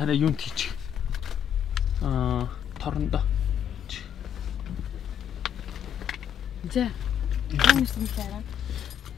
Хараа юунд хийчих. Аа, торондоо. За.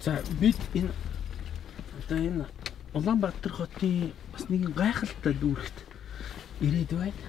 За бид энэ одоо энэ Улаанбаатар хотын бас нэгэн гайхалтай дүүрэгт ирээд байна.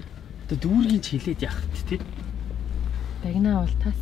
Одоо дүүргийн ч хилээд вэ тий? Багнаа бол тас.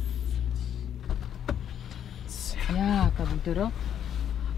Яа та бүдөрөө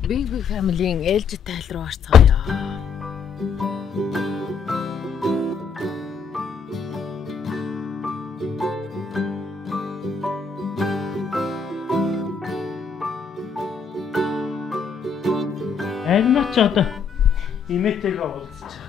Big Big Family-ийн ээлжид тайл руу орцгоё. Альма ч одоо имээтэйгээ уулзчих.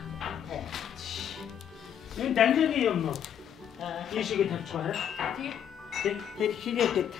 Энэ данжигийн юм уу? Ийшээгээ тавьчих байна. Тэр хирээдэд.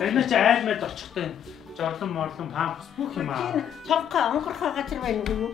Альма ч айлмад очихтой. Жорлон морлон пампс бүх юм аа. Цонхоо онгорхоо газар байна уу юу?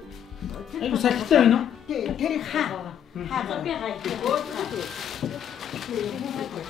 Айгу салхитай байна уу? Тэр хаа. Хаа. Би гайхав.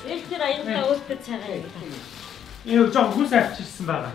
Эстер аянта өөртөө цагаан. Юу жоо хүс авчирсан байгаа.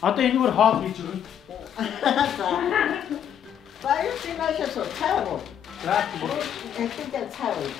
Одоо энэгээр хоол хийж өгнө. Баяр шинаашаа цаавуу. За. Эхэдэ цаавуу.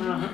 Аа.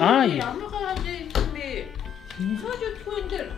Аа, яа. Ямар хаан юм бэ? Сож өтгөн дээр.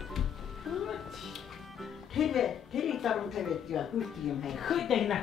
Тэр тэрийг даруун тавиад яа юм хай. Хөөд агна.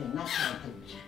Тэр наасаа тавьж.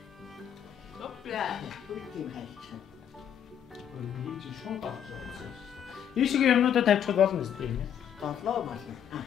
Ийшээ юмнуудаа тавьчих болно зү юм. Болоо болно. Аа.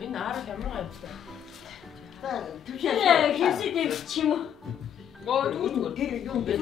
Энэ арга ямар гайвтай. За түшээ Хэсэг дэв чи юм уу? Гоо дүүгүүр. Тэр юм бэ?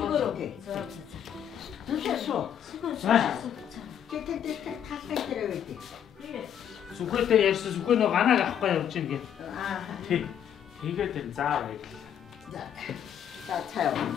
За Түшээ суу. За. Тэр тэр тэр талхай дээр байдаг. Сүхэтээр ярьсан сүхээ нөө ганааг авахгүй явж гин. Аа. Тий. Тэгээд энэ заа байг. За. За цаавуу.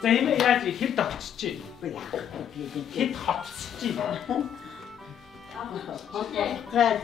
За энэ яаж хэд чи? Бия. Хэд хоцчих чи? Гайд.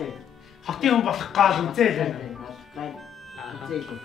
Хотын хүн болох гал үзээл байна. Гайд. Аа. Зээл.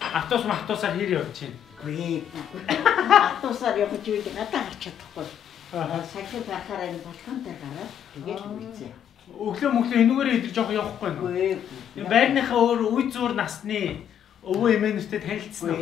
Автобус мавтобусаар хэр явж чинь? Гүй. Атусаар явж үйд гадаа гарч чадахгүй. Аа. Сахид байхаараа энэ балкон дээр гараад тэгээд үйцээ. Өглөө мөглөө энүүгээр идэж жоох явахгүй нөө. Байрныхаа өөр үе зур насны өвөө эмээнүүтэй танилцсан уу?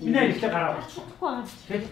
Миний ихлэ гараа болчихсон. Тэгэл.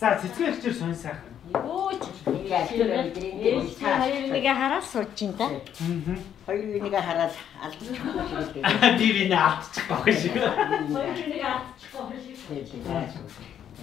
За цэцгээ ихчээр сонь сайхан. Юу ч. Эстер хоёр нэгэ хараад сууж чинь да. Аа. Хоёр үнийг хараад алдчихгүй шиг. Би биний алдчих гоо шиг. Хоёр нэгэ атчихгүй шиг.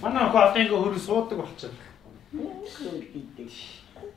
Манай охин одоо ингээ хөрөө суудаг. Тэгээд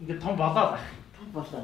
Ингээ том болоо. болоо.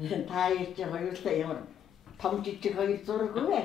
Та яж хоёулаа ямар том жижиг хоёр зураг вэ?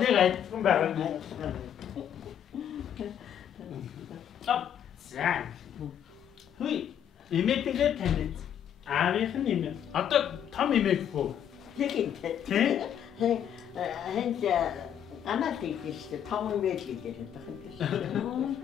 Нэг айдсан байгаа. За. Хүй, имэтэйгээ таниц. Аавынх нь имэ. Одоо том имэг хөө. Тэгинтэй. Тий? Хэнч анаа тийштэй том юм байл гэдэг байна.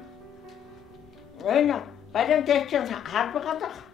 Энэ барин тэчин харбагаад байгаа.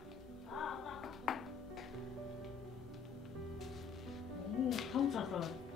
Том цаа.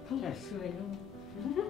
Том эсвэл үү?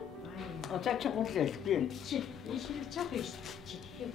Оцаа чагуулсан би. Чи ишил чах иш. Чи хийх.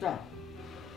За.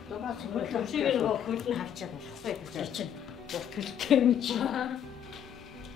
Томас Хөшөөр гоо хөлн харчаад болохгүй гэж чинь. Төлтэй юм чи.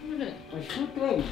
Мэнэ. Шүт вэ?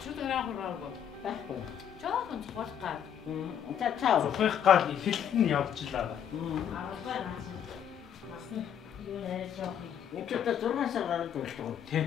Чүд хараа хураагаа. Байхгүй. Жоохон цогцолгаа. За цаа. Зохих гал ихэлт нь явж лаа. Аргагүй наас. Бас нь юу нэрэж жоох Нэг ч одоо 6 сар гараад байна. Тий.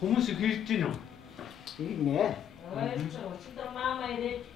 Хүмүүс их хэлж гин үү? Тийм нэ. Ой, чөтө мама ирээд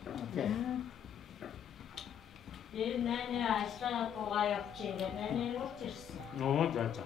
Тэр нэнэ ажлаа гоо явчих ингээ нэнэ урт ирсэн. Нөө за за.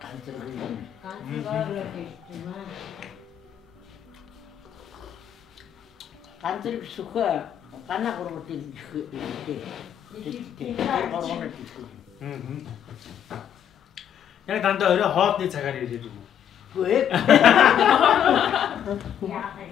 Ганцхан юм. Ганцгаар хэлсэн маа. Ганцхан сүхэ гана гурвууд их ихтэй. Яг дандаа орой хоолны цагаар ирээд юм. Гүй.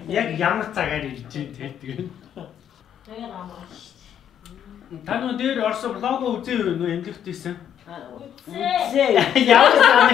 Яг ямар цагаар ирж те тэгээд. Тэгээ намааш. Та нөө дээр орсон блого үзээ нөө эмлэгтэйсэн. Зээ. Ямар санаа.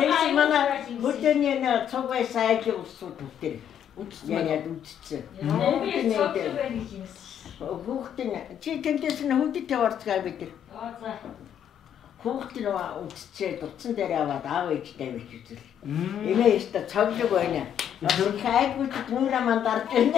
Тэгс манай хөдөөний нэг цугай сайж усууд үтэр. яриад үтцсэн. Би цогцоо байна гэж юмсан. Хүүхдийн чи тэнтэс нь хүүдэд яваарцгаа бид нар. Аа за. Хүүхдийн үтцээ дутсан дээр аваад аав ээжтэй байж үзэл. Эмээ яста цоглог байна. Хайггүй нүрэ мандарч байна.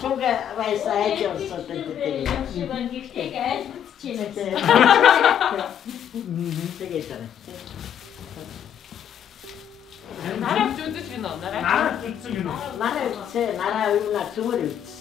Чуга вайса ээж олсоо дээ. Шивэн гихтэйг айл бүтчихээн. Тэгээд Нараа зүдэж гинэ нараа. Наа зүтсэн гинэ. нараа үтсээ нараа уйна зүгээр үтс.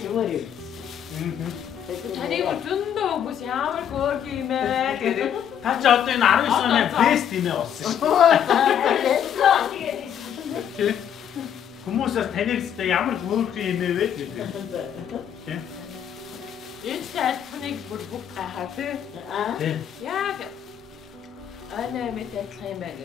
Зүгээр үтс. Таныг зөндөө хүмүүс ямар хөөрх юм бэ гэдэг. Та чи одоо энэ 19 оны бест юм ээ болсон шүү. Хүмүүсээс таныг зөв ямар хөөрх юм вэ гэдэг. Тийм. Ээжтэй альфныг бүр бүгд гайхаа тий. Аа. Тийм. Яг анаа мэт адилхан юм байна.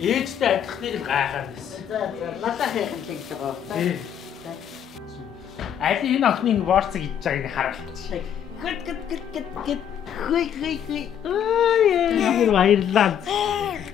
Ээжтэй адилхныг л гайхаад байсан. За за надад хайхан тэгж байгаа. Аль энэ охиныг ворцог идж байгааг харуулчих. Гэт гэт гэт гэт гэт хүй хүй хүй. Ямар баярлаа.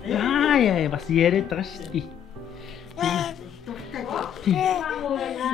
Аа яа бас яриад байгаа шүү дээ.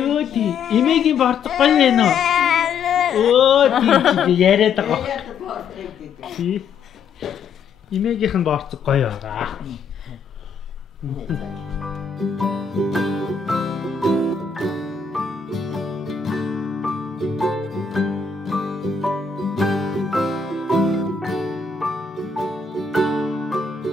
Өө тий. Имэгийн борцог гоё юм уу? Өө тий яриад байгаа. Тий. Имэгийнх нь борцог гоё байгаа.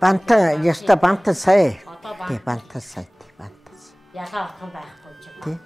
Банта яста банта сая. Тий ба банта сая. Тий банта. ялаа отхон байхгүй ч Тий. юм.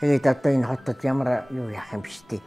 Тэгээд одоо энэ хотод ямар юу яах юм биш тий.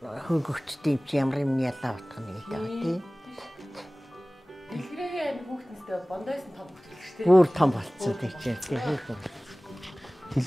Хөргөгчдийн чи ямар юм ялаа утгах нэг гэдэг тий. Дэлгэрээгээ энэ хүүхднэстэй бондоос нь том хөтөлгчтэй. Бүр том болцсон тий чи тий хөргөө.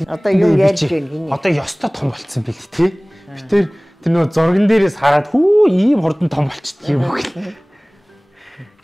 Одоо юу ярьж байна гинэ. Одоо ёстой том болцсон бил тий. Би тэр тэр нөө зурган дээрээс хараад хүү ийм хурдан том болчт юм уу гэл.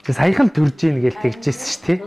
Тэг саяхан төрж ийн гээл тэгжсэн ш тий.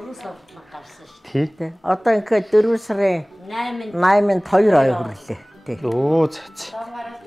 Тий. Тий. Одоо ингээд 4 сарын 8-нд 8-нд 2 ой хүрлээ. Тий. Цаа. Цаангараа дөрөвхөс. Тий.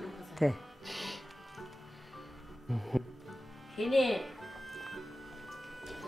Хинэ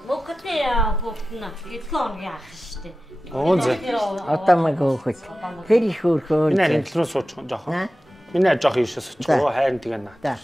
Моктэй хүүхд нь эдгээр оногийн ах шүү дээ. Оо за. Одоо маг хөөхөж. Тэр их хөөхөө. Миний харин руу сууч жоохон. Аа. Миний жоохон ийшээ сууч. За. Оо хайрын тэгээ наа. За.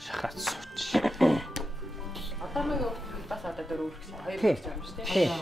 Шахаад сууч. Одоо мэг бас одоо дөрөв гэсэн. Хоёр гэж юм шүү Тий. дээ.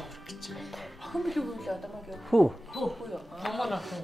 Охин билүү хөлөө одоо мэг юу? Хүү. Хөө юу? Томон охин.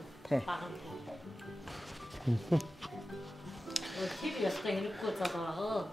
Тэр ястаа хэрэггүй залгаа.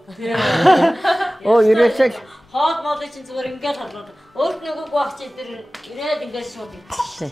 Оо ерөөсөө Хоод мод чинь зүгээр ингээд харлаад. Өөрт нөгөөг багч тэр ирээд ингээд шууд идчихсэн.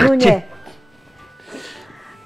юу нэ.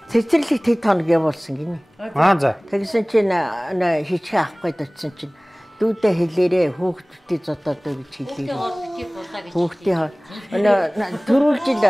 Цэцэрлэг тэд хоног явуулсан гинэ. Аа за. Тэгсэн чинь нэ хичгээ авахгүй дутсан чинь дүүдээ хэлээрээ хүүхдүүдийн зодоод Хүүхдээ хэлээ. гэж. Хүүхдийн өнөө түрүүл жил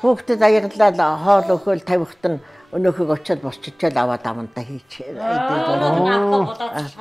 хүүхдэд аяглаад хоол өхөөл тавихт нь өнөөхөг очиод босчичаал аваад аманда хийч.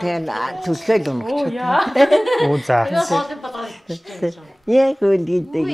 Тэн түлхэл өмгч. Оо за. Яг үл гэдэг.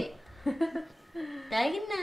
Дагна.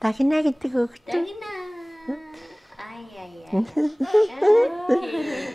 Дахина гэдэг хөхт. Дагна. Ай яй яй.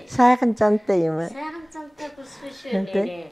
Сайхан зантай юм аа. Сайхан цантай бүсвэ шүү.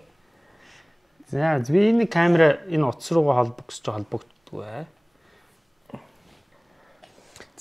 За би энэ камера энэ утас руугаа холбогсож холбогддгүй ээ.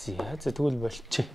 За за тэгвэл болчих.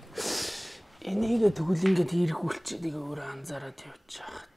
Энийг тэгвэл ингээд эргүүлчих нэг өөрөө анзаараад явчих хат.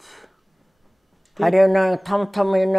Харин том том юм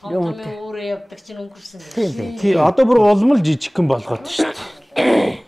Том том өөрөө явдаг чинь өнгөрсөн. тийм бай. Тий одоо бүр улмал жижигхэн болгоод шүү дээ.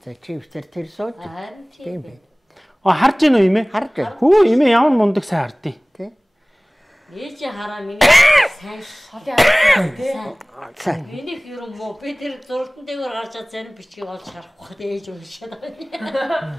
За чи өвтөр тэр. Харин Тийм тийм бай. А харж гэнэ үү юм ээ? Харж. Хүү юм ямар мундаг сайн хардیں۔ Тий. Ээж хараа миний сайн Холын аа тий. сайн. Сайн. Минийх юу мó би тэр зургатан дээр гарч чад зарим бичгийг олж харахгүй хад ээж уншаад байгаа.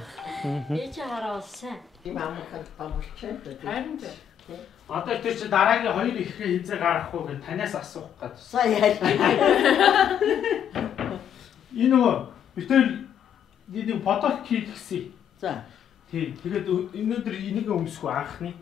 Ээж хараа бол сайн. Тийм амархан бамарч. Харин тий. Одоо тэр чи дараагийн хоёр ихрээ хизээ гарах уу гэж танаас асуух гэдэг. Сайн яа. Энэ нөгөө битэр нэг подок хийх гэсэн. За. Тий. Тэгээд өнөөдөр энийг өмсөх анхны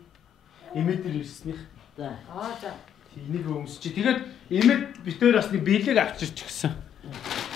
эмээдэр ирснийх. За. Аа за. Энийг өмсчи. Тэгээд эмээд битэр бас нэг бэлэг авчирч гисэн.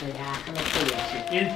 За яах вэ? Энэ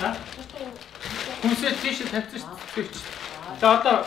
Ха? Хүнсээ тийш тавьчих шүү дээ. За одоо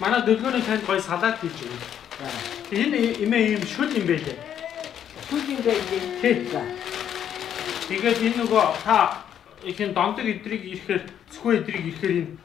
Манай дөлгөөний танд гоё салаад хийж өгнө. За. Энэ имээ ийм шүл юм байлээ. Түүний байлээ. Тий. За. Тэгээд энэ нөгөө та ихэн дондог эдрийг ирэхээр зөвхөн эдрийг ирэхээр энэ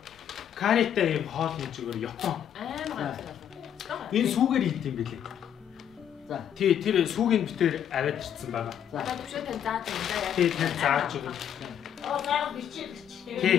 каритай ийм хоол хийж өгөр Япон. Гайхалтай. Энэ сүүгээр ийд юм байлээ. За. Тий, тэр сүүгийн битээр аваад ирсэн байгаа. Одоо төвшөө тань зааж яа. Тий, тань зааж өгнө. Оо наа бичиж бичиж. Тий.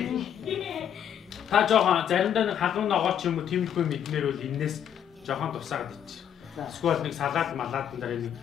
Та жоохон заримдаа нэг халуун ногоо ч юм уу тиймэрхүү мэднэр бол энээс жоохон тусаад ич. За. Эсвэл нэг салаад малаад энэ дээр нэг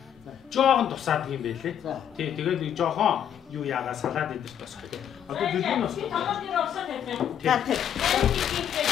жоохон тусаад юм байлээ. Тий, тэгээд нэг жоохон юу яагаа салаад идэж бас хоёо. Одоо бүлгэн бас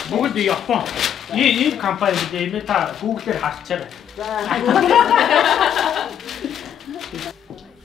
бүгд Япон. Ийм ийм компани гэдэг юм та Google-ээр харчаарай. За.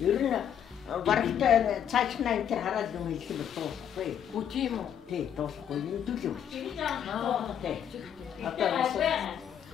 Ер нь барагтай цааш нь энэ хараад юм хэлэх юм дуусахгүй. Үгүй тийм үү. Тий, дуусахгүй. Энэ дүүл жаа. Тий. Одоо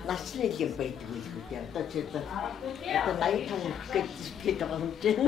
насны юм байдаг үгүй дээ. Одоо чи одоо одоо 85 гэж тэгээд байгаа юм чинь.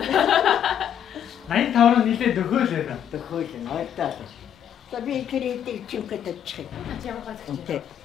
85-аар нилээд өгөөл байна. Төхөөл нь ойртоо. За би кредит чимхэд тавьчих юм.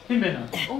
Тийм байна уу? Оо,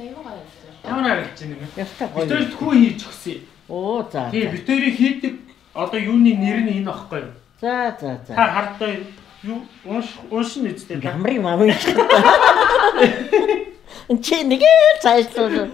аюу гайхалтай. Ямар харагч юм. Битээр гоё. тхүү хийж өгсөн. Оо за. Тий, битээрийг хийдэг одоо юуны нэр нь энэ багхгүй юу? За за Та за. хардаа юу унш уншин үстэй та. Ямар юм аа. Чи нэг цаашлуу.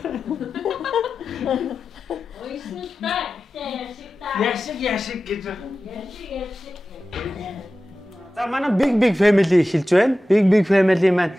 Ойсон л та. Тэ яшиг. Яшиг гэж. Яшиг яшиг. За манай Big Big Family эхэлж байна. Big Big Family маань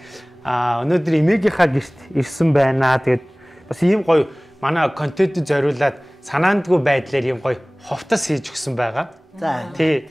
а өнөөдөр эмээгийнхаа гэрт ирсэн байна. Тэгээд бас ийм гоё манай контентэд зориулаад санаандгүй байдлаар ийм гоё хувцас хийж өгсөн байгаа. За. Тий.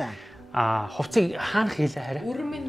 А хувцыг хаана хийлээ хараа? Үрмэн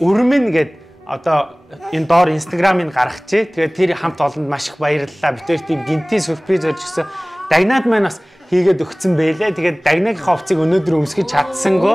Өрмөн гэд одоо энэ доор инстаграмыг гаргачээ. Тэгээд тэр хамт олонд маш их баярлалаа. Би тэр тийм гинтийн сюрприз өрж өгсөн. Дагнаад маань бас хийгээд өгсөн байлээ. Тэгээд дагнагийнхаа хувцыг өнөөдөр өмсгөж чадсангүй.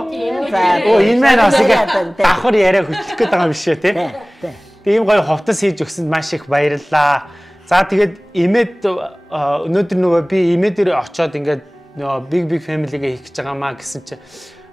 Оо энэ маань бас их давхар яриа хөтлөх гээд байгаа юм шиг тий. Тий. Тий. Тийм гоё хувцас хийж өгсөнд маш их баярлалаа. За тэгээд имэд өнөөдөр нөгөө би имэд дээр очиод ингээд нөгөө big big family-гээ хийх гэж байгаамаа гэсэн чи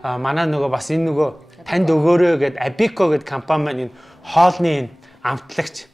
а, манай нөгөө бас энэ нөгөө танд өгөөрөө гэд Abico гэд компани маань энэ хоолны амтлагч.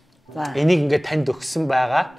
Энийг ингээд танд өгсөн байгаа.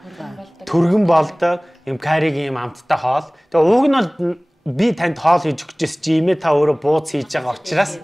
Төргөн болдог юм каригийн юм амттай хоол. Тэгээ ууг нь бол би танд хоол хийж өгч гэсэн чи имээ та өөрөө бууз хийж байгаа учраас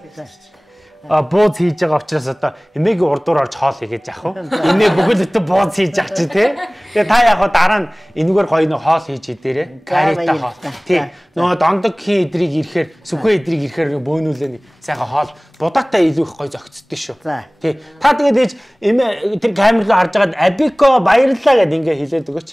бууз хийж байгаа учраас одоо эмээгийн урдуур орж хоол хийгээд яах вэ? Эмээ бүгд өтө бууз хийж ах чи тий. Тэгээ та яг хаа дараа нь энэгээр гоё нэг хоол хийж идээрээ. Карита хоол. Тий. Нөгөө дондог хин эдрийг ирэхээр сүхэ эдрийг ирэхээр бөөнүүлээ нэг сайхан хоол будаатай илүү их гоё зөгцдөө шүү. Тий. Та тэгээд ээж эмээ тэр камер руу харж байгаад Абико баярлалаа гэд ингээ хэлээд өгөөч.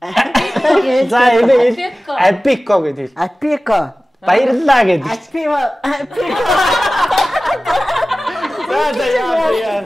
За эмээ Абико. Абико гэд хэл. Апико. Баярлалаа гэд. Апико. Апико. За за яа яа.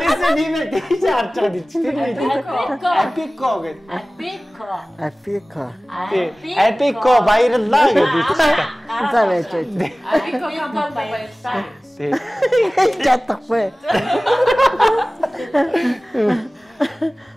Тэсээ нэмээ тийш харж байгаа гэж тэр нэг Абико гэд. Бэко. Апико. Тий. Абико баярлалаа гэд хэлсэн. За байж байж. Абико компани баярлалаа. Тий. Чадахгүй.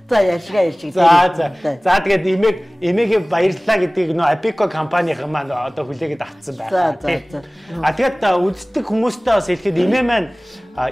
За яшгаа яшиг. За за. За тэгээд эмээг эмээгээ баярлалаа гэдгийг нөө Apico компанийн маань одоо хүлээгээд авцсан байна. за, за. А тэгээд үздэг хүмүүстээ бас хэлэхэд эмээ маань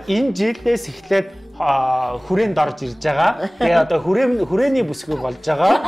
энэ жилээс эхлээд хүрээнд орж ирж байгаа. Тэгээ одоо хүрээ хүрээний бүсгүй болж байгаа.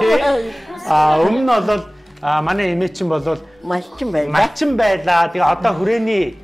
Тий. А өмнө нь бол манай эмээ чинь бол Малчин байна. малчин байлаа. Тэгээ одоо хүрээний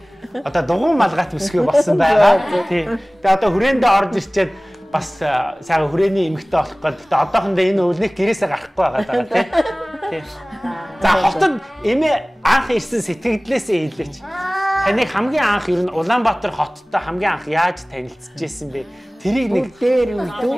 одоо дугуун малгайт бүсгүй болсон байгаа. Тий. Тэгээ одоо хүрээндээ орж ирчээд бас сайхан хүрээний эмэгтэй болох гээд. Гэтэ одоохондоо энэ өвлнөх гэрээсээ гарахгүй байгаа даа тий. За хотод эмээ анх ирсэн сэтгэгдлээсээ хэлээч. Таныг хамгийн анх ер нь Улаанбаатар хоттой хамгийн анх яаж танилцж ирсэн бэ? Тэрийг нэг дээр үдүү.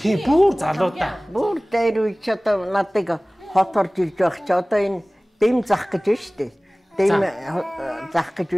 тий бүр залуудаа. Бүр дээр үе ч одоо надыг хот орж ирж байх чи одоо энэ дэм зах гэж байна шүү дээ. Дэм э, зах гэж.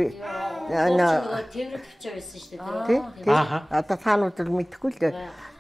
Ана төвчөө байсан шүү дээ. тий. Одоо таанууд л мэдэхгүй л дээ.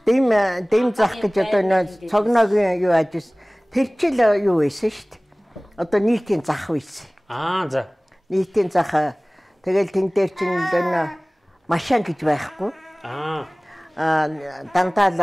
Дэм дэм зах гэж одоо энэ цогногийн юу ажис тэр чил э, юу байсан шүү дээ. Одоо нийтийн зах байсан. Аа за. Нийтийн зах э, тэгэл тэн дээр чинь л энэ машин гэж байхгүй. Аа. А дандаа л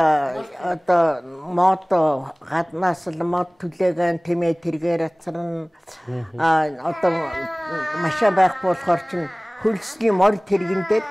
одоо мод гаднаас л мод түлээгэн тэмээ тэргээр ацран а одоо машин байхгүй болохоор чинь хөлсний мор тэрэгэн дээр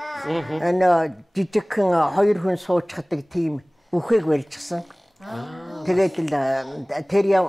нөө жижигхэн хоёр хүн суучгадаг тийм бүхээг барьчихсан. Тэгээд л тэр яв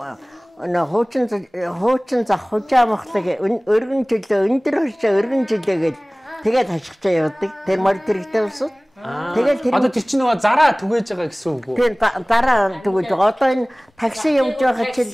нөө хуучин хуучин за хужаа мохлог өргөн жилээ өндөр хурцаа өргөн жилээ гэж тэгээд хашгичаа явдаг. Тэр мор тэрэгтэй болсон. Тэгээд тэр Одоо тэр чинь нөгөө зараа түгээж байгаа гэсэн үг үү? Тэр да- дараа тэгвэл одоо энэ такси явж байгаа чил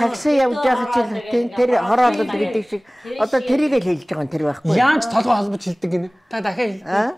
такси явж байгаа чил тийм тэр хороолол гэдэг шиг одоо тэрийг л хэлж байгаа юм тэр байхгүй. Яаж толгой холбож хилдэг гинэ? Та дахиад хил.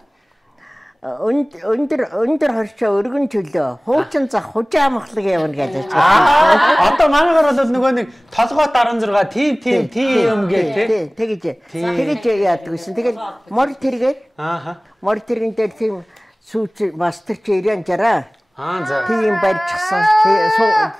Өндөр өндөр хорчоо өргөн чөлөө хуучин зах хужаа махлаг явна гэдэг чинь. Аа одоо манайгаар бол нөгөө нэг толгой 16 тийм тийм тийм юм гээ тий. Тэгэж тэгэж яадаг гэсэн. Тэгэл мор тэргээд Ааха. мор тэргэн дээр тийм сүүч мастер чи 90 60 Аа за. тийм барьчихсан.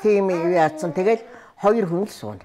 Тийм яатсан. Тэгэл хоёр хүн л сууна.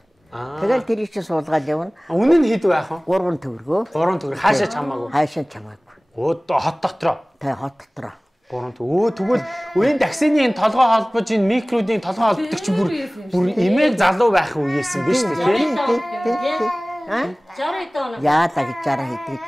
Тэгэл тэрийг чи суулгаад явна. Үнэн хэд байх вэ? Гурван төгрөгөө Гурван төгрөг хаашаа чамаагүй. хаашаа чамаагүй. Өө хот дотроо. Та хот дотроо. Гурван төгрөг. Өө тэгвэл үеийн таксины энэ толгой холбож энэ микродын толгой холбогч бүр бүр имэг залуу байх үеэсэн биз дээ тий. Тий, тий, тий, тий. Аа? 60 доо. Яалаа гэж жараа хийдэг.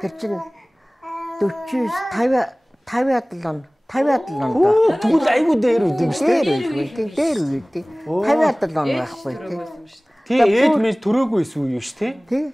Тэр чинь 49 50 50 он 50 он тэгвэл айгүй дээр үт юм шүү Дээр дээ. дээр үгүй тий. 50 он байхгүй тий. Тий ээж мэж төрөөгүй байсан үе шүү тий. Тий.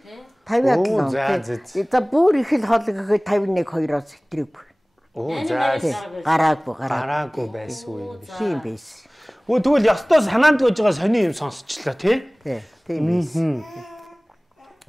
50 Оо, он. за, бүр их л хол гэхэд 51 2-оос хэтрээгүй. Оо за. Гараагүй гараа. гараагүй байсан үе юм биш. Тийм байсан. Өө тэгвэл ёстой санаанд гож байгаа сони юм сонсчлаа тий. Тий. Тийм байсан.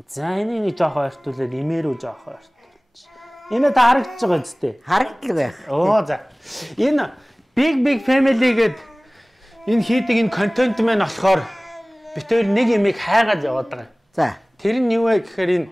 За энийг нэг жоох ойртуулаад имээрүү жоох ойртуулж. Энэ та харагдаж байгаа зү Харагдлаг байх. Оо за. Энэ Big Big Family гээд энэ хийдэг энэ контент маань болохоор битээр нэг юмыг хайгаад яваад байгаа. За. Тэр нь юу вэ гэхээр энэ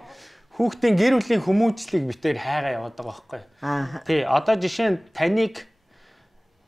хүүхдийн гэр бүлийн хүмүүжлийг битээр хайгаа яваад байгаа байхгүй. Аа. Тий, одоо жишээ нь таныг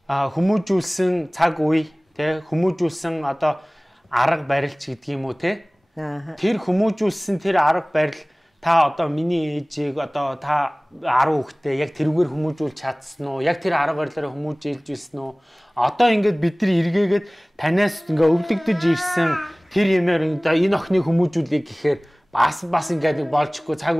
хүмүүжүүлсэн цаг үе, тий, хүмүүжүүлсэн одоо арга барилч гэдэг юм уу, тий? Аа. Тэр хүмүүжүүлсэн тэр арга барил та одоо миний ээжийг одоо та 10 хүүхдээ яг тэрүүгээр хүмүүжүүлж чадсан уу? Яг тэр арга барилаараа хүмүүжүүлж ирсэн үү? Одоо ингээд бид нар эргээгээд танаас ингээ өвлөгдөж ирсэн тэр юмэр одоо энэ охиныг хүмүүжүүлэх гэхээр бас бас ингээд нэг болчихгүй цаг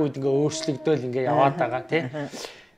үед ингээ өөрчлөгдөөл ингээ яваад байгаа тий.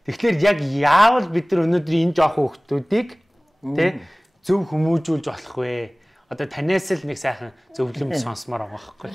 Тэгэхээр яг яавал бид нар өнөөдөр энэ жоох хүүхдүүдийг тий зөв хүмүүжүүлж болох вэ? Одоо танаас л нэг сайхан зөвлөмж сонсомоор байгаа байхгүй.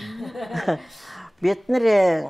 Бид нар э,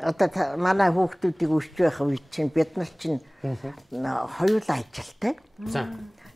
одоо манай хүүхдүүдийг өсч байх үед чинь бид нар чинь хоёулаа ажилтай. За.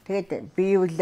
Тэгээд би юу л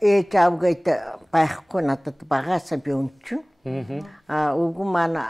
ээж авгээд байхгүй надад багаасаа би өмчөн. Аа үгүй маань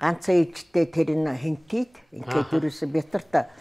ганцхан ээжтэй тэр нь хинтийд ингээд юусэн бятарт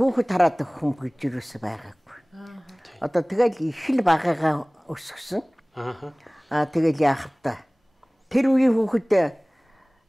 хүүхэд хараад өгөх хүн гэж юусэн байгаагүй. Одоо тэгэл их л багаага өсгсөн. Аа тэгэл яах вэ? Тэр үеийн хүүхэд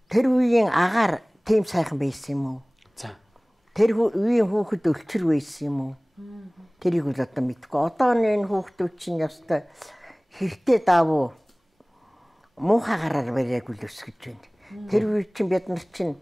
тэр үеийн агаар тийм сайхан байсан юм уу? За. Тэр үеийн хүүхэд өлчөр байсан юм уу? Тэрийг бол одоо мэдгүй. Одоо энэ хүүхдүүд чинь ястай хэрэгтэй давуу муухай гараар бариаг үл өсгөж байна. Тэр үе чинь бид нар чинь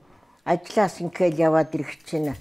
ажлаас ингээл яваад ирэх чинь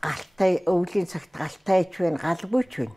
галтай өвлийн цагт галтайч байна, галгүйч байна.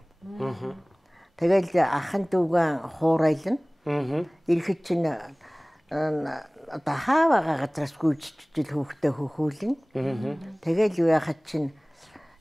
Тэгэл ахан дүүгэн хуурайлна. Ирэхэд чинь одоо хаавага газраас гүйчжил хүүхдээ хөхүүлнэ. Тэгэл юу яхад чинь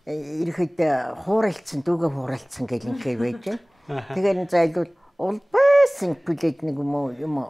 э, ирэхэд э, хуурайлцсан дүүгээ хуурайлцсан гэл ингээ байж байна. Тэгээд зайлвал улбайсан гүлээд нэг юм уу юм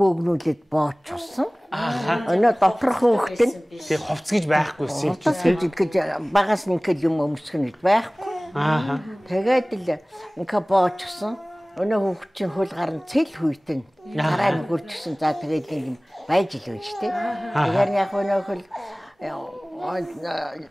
бөөгнүүлээд боочсон. Өнөө доторх хүүхэд нь Тэг ховцгиж байхгүйсэн юм чи. Утас гэж гэж багаас нь ингээл юм өмсгөн гэж байхгүй. Ааха. Тэгээд л ингээ боочсон. Өнөө хүүхд чинь хөл гарна цэл хүйтэн. Дараа нь хурчсан. За тэгээд нэг юм байж л байж тээ. Тэгэхээр яг өнөө хөл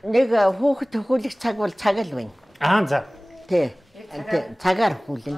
нэг хүүхд хөлөх цаг бол цаг л байна. Аа за. Тий. Тий, цагаар хүлэн.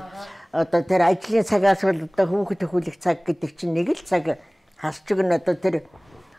Одоо тэр ажлын цагаас бол одоо хүүхд хөлөх цаг гэдэг чинь нэг л цаг хасч өгнө одоо тэр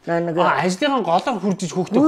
нэг Аа ажлынхаа голоор хурдж хүүхдээ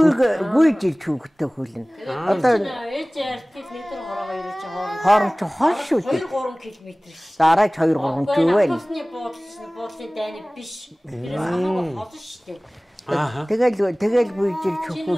гүйж ил хүүхдээ хүлэн. Одоо Ээж артил нэтэр хороогоо ирэж хоорон. хоорон ч хол шүү дээ. 2 3 км шүү. Дараач 2 3 ч юу вэ? Автобусны буудлын буудлын дайны биш. Тэрээс хамаагүй хол шүү дээ. Тэгэл тэгэл гүйж мэдэх үү?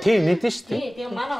Тийм мэдэн шүү дээ. Тий, тэгээ манай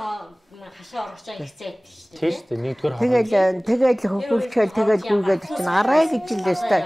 хашаа орох чаа ихцээд шүү Тийм шүү дээ. Нэгдүгээр хоо. Тэгэл тэгэл хөвгөлчөөл тэгэл гүйгээд чинь арай гэж л өстой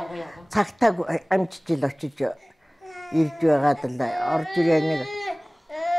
цагтаа амжиж ил очиж ирж байгаад л орж ирээ нэг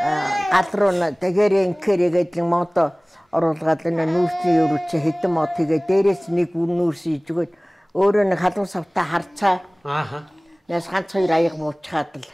аа, гал руу н- тэгэр инкэр гэдэг мото оруулгаад л нүүрсний өрөө чи хэдэн мод тэгээ дээрээс нэг үр нүүрс ижгөөд өөрөө нэг халуун савтаа харцаа Ааха. Нас ганц хоёр аяг буучгаад л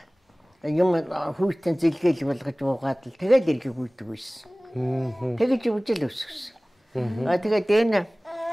юм хүүхдэн зэлгээл болгож буугаад л тэгэл иргэг үйдэг байсан. Тэгэж үжил өсгсөн. Аа тэгээд энэ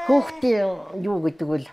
хүүхдийн юу гэдэг бол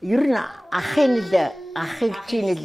ер нь ахын л ахыг чинь л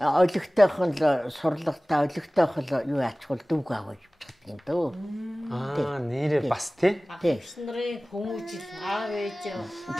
олигтойхон л сурлагтай олигтойх л юу ачхул дүүг аваад явчихдаг юм дөө. Аа нэрээ бас тий. Тий. Агш нарын хүмүүжил аав ээж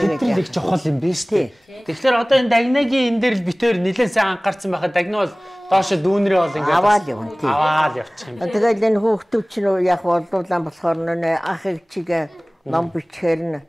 Тэд нар их чухал юм биш тий. Тэгэхээр одоо энэ дагнагийн энэ дээр л битээр нэлээд сайн анхаарсан байхад дагна бол доошо дүүнрээ бол ингээд Аваад явна, тий. Аваад явчих юм. Тэгэл энэ хүүхдүүд чинь яг болдуулан болохоор нэ ахыг чигээ ном бичгээр нь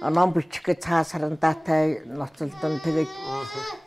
ном бичих цаасарандаатай ноцолдон тэгээд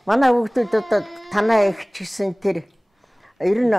манай хүүхдүүд одоо танаа их ч гэсэн тэр ер нь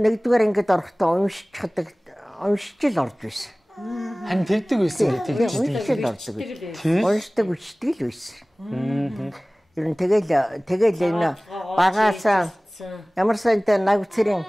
нэгдүгээр ангид орохдоо уншчихдаг уншиж л орж байсан. Хан тэрдэг байсан гэдэг тийм. уншиж л ордог. байсан. Уншдаг үчдэг л байсан. Ер нь тэгэл тэгэл энэ багаасаа ямар сантай наг цэрийн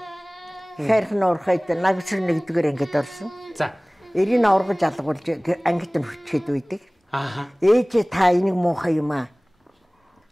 хайрхан уурхайд наг цэр нэгдүгээр ангид орсон. За. Эрийг аваргаж алгуулж ангид нь хүчээд үйдэг. Ааха. Ээжээ та энийг муухай юм аа.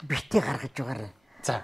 Битээ гаргаж байгаа. За.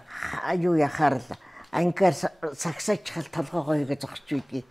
Юу яхаар л ангиар сагсаач хал толгоогоо хийгээ зогсч үйдэг.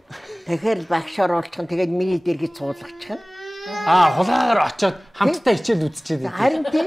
Тэгэхээр л багш оруулчих нь тэгээд миний дэргийг цуулгачих нь. Аа хулаагаар очиод хамтдаа хичээл үзчихэд байдаг. Харин тийм.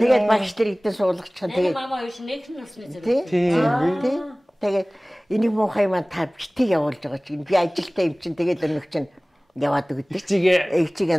Тэгээд багш дэрэгдээ суулгачих нь Энэ тэгээд мама биш нэг нь усны зэрэг. тий. Тийм. Тий. Тэгээд энийг муухай маань та битээ явуулж байгаа чинь би ажилтаа юм чинь тэгээд өнөг чинь яваад өгдөг. Чигээ Эг чиг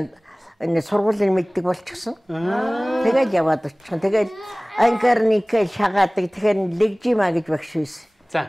энэ сургуулийн мэддэг болчихсон. Тэгээд яваад очихсон. Тэгээд ангарникээ шагаадаг. Тэгэхээр легжима гэж багш байсан.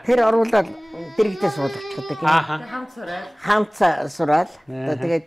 Тэр оруулаад дэрэгдээ суулгачихдаг. Хамт сураад. Хамца сураал. Тэгээд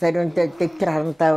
заримдаа дэвтэр харантаа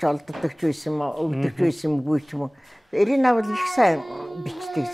жолддог ч байсан юм уу, өвдөгч байсан юм уу ч юм. Эрийн авал их сайн бичдэг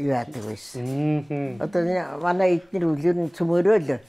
яадаг байсан. Одоо манай эднэр үлэр нь цөмөрөөл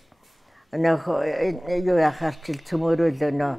нөх юу яхаар чил цөмөрөөл нөө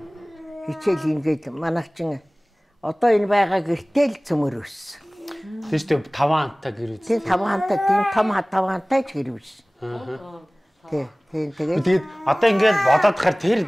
хичээл ингээд манайх чин одоо энэ байгаа гэртэл цөмөр өссөн. Тийм шүү дээ таван антаа гэр үз. Тийм таван хантай тийм том ха- таван хантай ч гэр өссөн. Тийм тийм тэгээд Тэгээд одоо ингээд бодоод хахаар тэр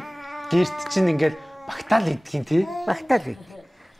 гэрт чинь ингээд багтаал идэгин тий. багтаал байд.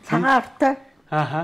Цагаартай Ааха.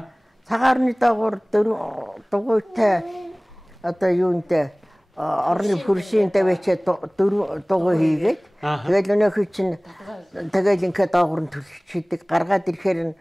Цагаарны дагуур дөрөв дугуйтай одоо юунтэй орны хөршийн давьчаа дөрөв дугуй хийгээд тэгэл өнөөхөө чинь тэгэл ингээд доогуур нь төлөвчдөг гаргаад ирэхээр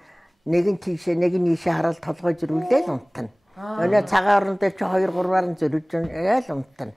нэг нь тийшээ нэг нь ийшээ хараад толгой зөрүүлээ л унтана. Өнөө цагаарн дээр чи 2 3-аар нь зөрөж яа л унтана.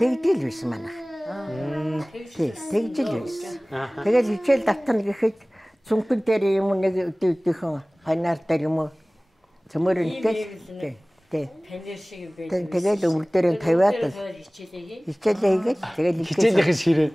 Тэгдэл байсан манайх. Тий, тэгжэл байсан. Тэгэл хичээл давтана гэхэд цүнхэн дээр юм нэг өдөөдийнхэн панаар дээр юм уу цөмөрөлтэй. Тий. Тэндэр шиг байх. Тэгээд өвөр дээрээ тавиад хичээлээ хийгээд тэгээд хичээлийнхэн ширээ.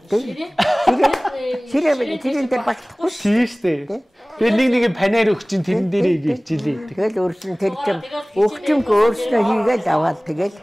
Ширээ бид тэрэн дээр багтахгүй шээ. Тэгээд нэг нэг панаар өгч ин тэрэн дээрээ хийгээ хичээлээ. Тэгэл өөрсөн тэр чинь өгчмг өөрснөө хийгээл аваад тэгэл.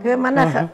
Тэгээ манайх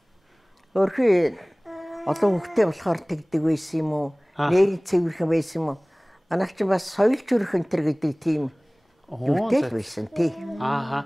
өрхи олон хөвгтэй болохоор тэгдэг байсан юм уу? Нэр цэвэрхэн байсан юм уу? Манайх чинь бас соёл зүрхэн тэр гэдэг тийм юутэй л байсан тий. Ааха.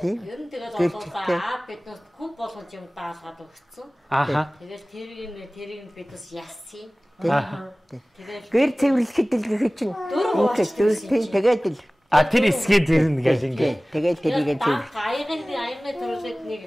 Тий. Ер нь одоо чигтэй. аа биднээс хүн болгож юм даалгаад өгсөн. Ааха. Тэгээд тэрийг нь тэрийг нь биднээс яссан. Ааха. Тэгээд Гэр цэвэрлэхэд л гэхэд чинь Дөрөв үнтэй уучлсан дүүс тий тэгээд л А тэр эсгээд ирнэ гэж ингээд. тэгээд тэрийг цэвэр. аягын аягны төрөлд нэг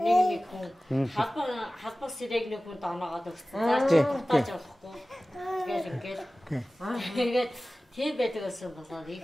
нэг нэг хүн халбар халбар сэрээг нэг хүн доноогоод өгсөн. За чи Тий, хуртааж болохгүй. Тэгээд ингээд тэгээд тийм байдаг гэсэн болоод их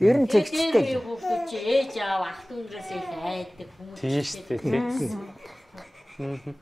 Ер нь зэгцтэй. тэр хүүхдүүд чи ээж аав ах дүүнээс их айдаг хүмүүс. Тийм шүү дээ тий.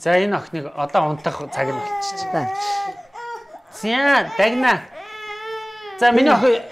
За энэ охиныг одоо унтах цаг нь болчих. За. Зя дагна. За миний охин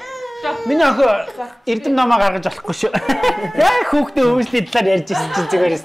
Миний охин эрдэм намаа гаргаж болохгүй шүү. Яг хүүхдээ өвслийн талаар ярьж ирсэн чинь зүгээрээс.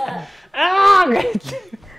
Аа гэж.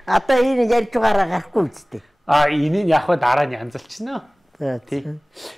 Одоо энэ ярьж байгаараа гарахгүй үстэй. А энийг яг хаа дараа нь янзалчихна. Тий.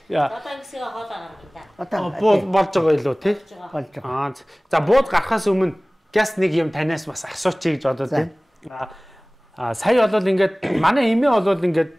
Яа. Одоо ингэсээ хоолоо гаргана да. Одоо Бууд болж байгаа илүү тий. болж байгаа. Аа за бууд гарахаас өмнө газ нэг юм танаас бас асуучих гэж За. байна. Аа, сая болвол ингээд манай эмээ болвол ингээд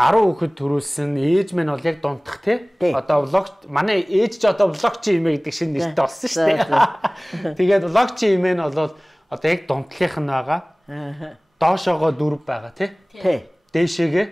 10 хүүхэд төрүүлсэн ээж минь бол яг дунтах тий. Тий. Одоо влог манай ээж ч одоо влогчийн имэ гэдэг шинэ нэртэй болсон шүү дээ. Тэгээд влогчийн имэ нь бол одоо яг дунтлынх нь байгаа. Аа. Доошоогоо дөрв байгаа тий. Тий. Дээшээгээ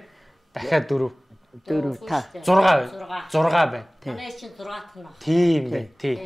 дахиад дөрв. Дөрөв та. 6 байна. 6 байна. Манай чинь 6 дахь нь. Тийм дээ. Тий.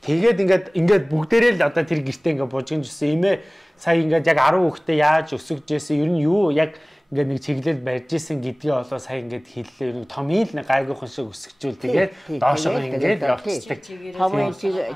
Тэгээд ингээд ингээд бүгдээрээ л одоо тэр гэртээ ингээд бужигж өссөн. Имээ сая ингээд яг 10 хүүхдээ яаж өсөж жээсэн ер нь юу яг ингээд нэг чиглэл барьж исэн гэдгээ болоо сая ингээд хэллээ. Ер нь томьёо л нэг гайгүйхан шиг өсгчүүл тэгээд доошоо тэгээд ингээд тэгээд явцдаг. Томын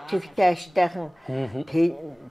чигтэй аштайхан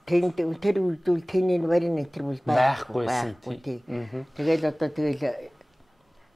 тэнд тэр үйлдүүл тэний варин энэ төр бол Байхгүйсэн. Тэгэл одоо тэгэл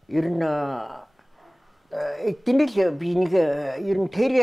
ер нь эдгээр л би нэг ер нь тэр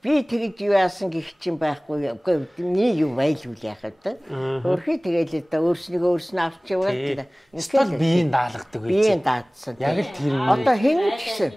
би тэгж юу яасан гэх чинь байхгүй үгүй миний юу байлгүй яхаа та. Өөрхий тэгэл одоо өөрснийгөө өөрснөө авч яваад Стол биеийн даалгадаг байж. биеийн даадсан. Яг л тэр юм. Одоо хэн ч гэсэн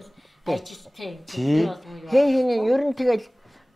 Ажилттай. Тий. хэн хэн ер нь тэгэл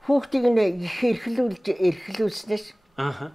хүүхдийг нэ их эрхлүүлж эрхлүүлснээс Ааха.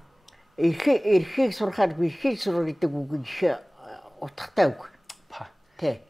эрх эрхийг сурахаар би эрхийг сур гэдэг үг их утгатай үг.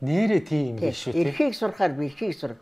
Нэрээ тийм Тий. биш тий. Эрхийг сурахаар би эрхийг сур.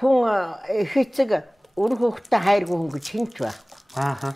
Хүн их эцэг өр хүүхдтэй хайргүй хүн гэж хинч байхгүй. Ааха.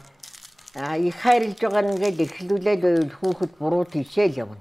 А их хайрлж байгаа нь ингээд эрхлүүлээд байвал хүүхэд буруу тийшээл явна.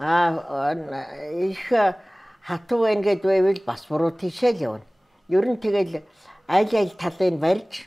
Аа их хатуу байна гэд байвал бас буруу тийшээл явна. Ер нь тэгэл аль аль талыг барьж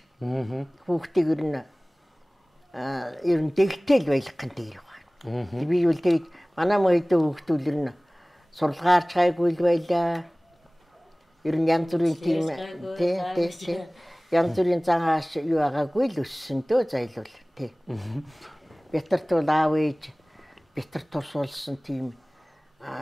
хүүхдийг ер нь аа ер нь дэгтэл байх гэнтэй хэрэг байна. Би юу л тэгж манай мөйдөө хүүхдүүд ер нь сурлагаарч гайгүй л байлаа. Ер нь янз бүрийн тийм тий тий тий янз бүрийн цагааш юу байгаагүй л өссөн дөө зайлвал тий. Бятарт бол аав ээж бятар тусуулсан тийм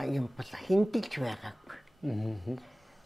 юм бол хиндэлж байгаагүй.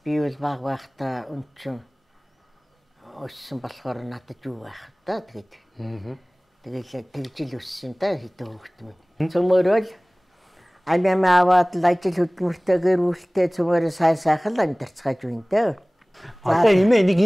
Би бол баг байхдаа өнчөн өссөн болохоор надад юу байх та тэгээд. Тэгэл тэгжил өссөн да хитэ хөөхт минь. Цөмөрөл амиа аваад л ажил хөдөлмөртэй гэр бүлтэй цөмөрөө сайн сайхан л амьдарцгааж байна дээ. Одоо имээ нэг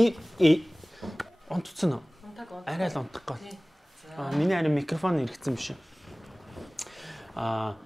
онцсон уу? Арай л онтохгүй. Аа миний арай микрофон эргэцсэн биш. Аа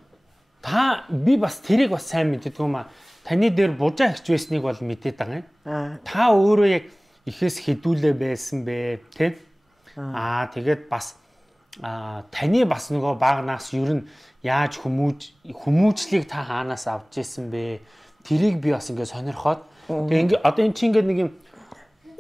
та би бас тэрийг бас сайн мэддэг юм а. Таны дээр бужаа ихч байсныг бол мэдээд байгаа юм. Аа. Та өөрөө яг ихээс хідүүлээ байсан бэ, тэ? Аа тэгээд бас аа таны бас нөгөө багнаас ер нь яаж хүмүүж хүмүүжлийг та хаанаас авч исэн бэ? Тэрийг би бас ингээд сонирхоод тэгээ ингээд одоо эн чинь ингээд нэг юм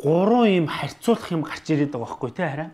гурван юм харьцуулах юм гарч ирээд байгаа байхгүй тий хараа.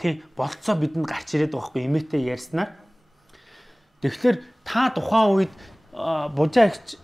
Тий болцоо бидэнд гарч ирээд байгаа байхгүй эмээтэй ярьснаар. Тэгэхээр та тухайн үед аа, бужаа ихч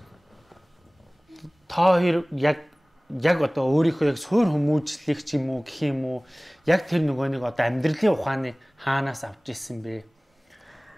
та хоёр яг яг одоо өөрийнхөө яг суур хүмүүжлэх ч юм уу гэх юм уу яг тэр нөгөө нэг одоо амьдралын ухааны хаанаас авч ирсэн бэ?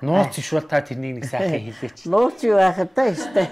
Нууц биш бол та тэрнийг нэг сайхан хэлээч. Нууц юу байхад та ёстой.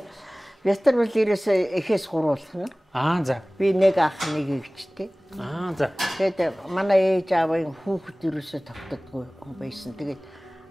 Бятар бол ерөөсөө эхээс хуруулах нь. Аа за. Би нэг ах нэг эгчтэй. Аа за. Тэгээд манай ээж аавын хүүхэд ерөөсөө тогтдоггүй байсан. Тэгээд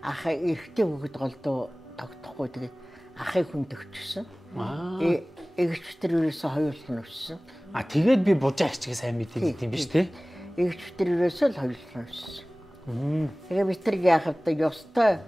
ах эрэгтэй хүүхэд голдуу тогтохгүй тэгээд ахыг хүн төгчсөн. Аа. Э- Эгч тэр ерөөсөө хоёулах нь өссөн. А тэгээд би бужаа ихчгээ сайн мэдээд юм биш тий? Эгч тэр ерөөсөө л хоёулах нь өссөн. Тэгээ бид тэр яхад ёстой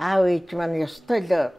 аав ээж маань ёстой л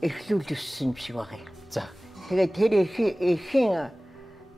эрхлүүлж өссөн юм шиг байгаа юм. За. Тэгээд тэр эрхийн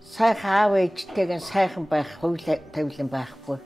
сайхан аав ээжтэйгэн сайхан байх хувь тавилан байхгүй.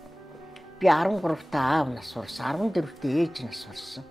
Би 13 та аав нас сурсан, 14 та ээж нас сурсан.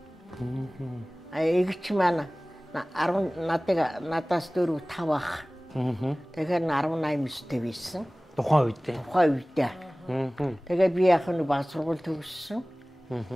А эгч маань на- 10 надад надаас 4 5 ах. Аа. Тэгэхээр 18 өстэй байсан. Тухайн үедээ. Тухайн үедээ. Тэгээд би яг нэг баг сургууль төгссөн.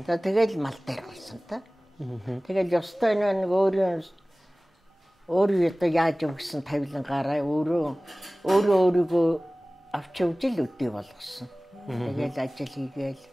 За тэгэл мал дээр болсон та. Тэгэл ёстой нэг өөрийн өөрөө одоо яаж өгсөн тавилангараа өөрөө өөрөө өөрийгөө авч явж л өдөө болгосон. Тэгэл ажил хийгээл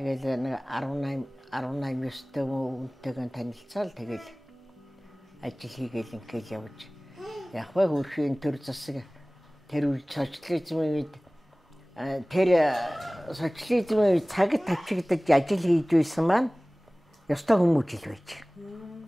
тэгэл нэг 18 18 ёстой үнтэйгээ танилцаал тэгэл ажил хийгээл ингээл явж яг вэ хөрхийн төр засаг тэр үе социализмын үед тэр а, социализмын цаг тавчигдаж ажил хийж байсан маань ёстой хүмүүжил байж.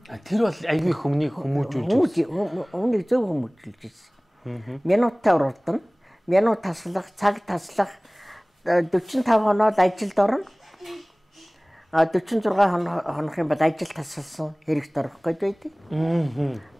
А тэр бол айгүй хүмүүнийг хүмүүжүүлж Хүмүүж өмнөд зөв хүмүүжүүлж байсан. Минутаа урдна. Минут таслах, цаг таслах 45 хоноод ажилд орно. а 46 хоног хоногын бод ажил тасалсан хэрэгт орох гээд байдаг.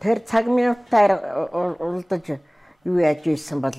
Тэр цаг минутаар уралдаж юу яаж ийсэн бол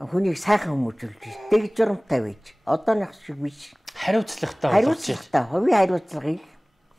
хүнийг сайхан хүмүүжүүлж дэг журамтай байж. Одооных шиг биш. Хариуцлагатай болж байна. хариуцлагатай. Хувийн хариуцлагыг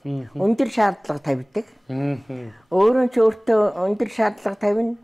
өндөр шаардлага тавьдаг. Өөрөө ч өөртөө өндөр шаардлага тавина.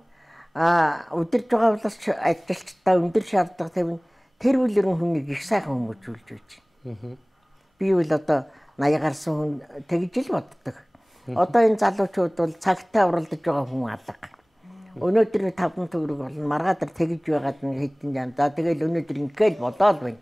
А удирж байгаа боловч ажилчдаа өндөр шаардлага тавина. Тэр үлэрэн хүнийг их сайхан хүмүүжүүлж байж. Би бол одоо 80 гарсан хүн тэгж л боддог. Одоо энэ залуучууд бол цагтаа уралдаж байгаа хүн алга өнөөдөр 5 төгрөг болно. Маргаадаар тэгж байгаад нэг хэдэн жан. За тэгэл өнөөдөр ингээл болоод байна.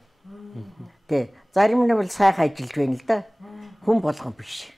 Тий зарим нь бол сайхан ажиллаж байна л да. Хүн болгон биш.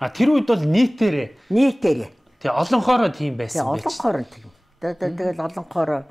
А тэр үед бол нийтээрээ? Нийтээрээ. Тий олонхороо тийм тий байсан байж. олонхоор нь тийм. Тэ- тэ- тэгэл олонхоор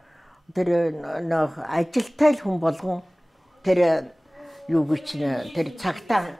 тэр нөх ажилтай л хүн болгон тэр юу гэж нэ тэр цагтаа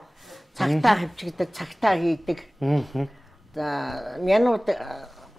цагтаа хөвчгдөг цагтаа хийдэг. Аа. за минут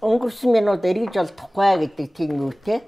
өнгөрсөн минут эргэж олдохгүй гэдэг тийм үү те.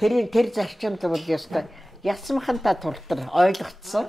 Тэр тэр зарчимд бол ястай ясмаханта туртар ойлгоцсон.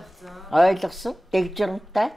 Ойлгосон. Дэгжрэмтэй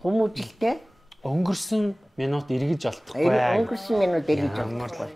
хүмүүжилтэй Өнгөрсөн минут эргэж олдохгүй. өнгөрсөн минут эргэж олдохгүй.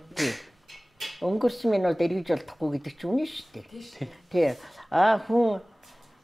өнгөрсөн минут эргэж олдохгүй гэдэг чинь үнэн шүү дээ. Тий. А хүн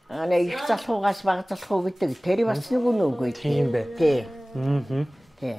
ана их залхуугаас баг залхуу гэдэг. Тэр бас нэг үнэ үгүй Тийм бай. тий. Аа. тий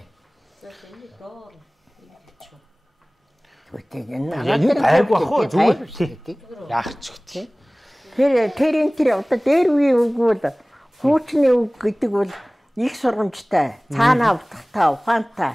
Үгүй энэ гайгүй ах уу, зүгээр. тий. Яах ч үгүй. Тэр тэр энэ тэр одоо дээр үе бол хуучны үг гэдэг бол их сургамжтай, цаанаа утгатай, ухаантай,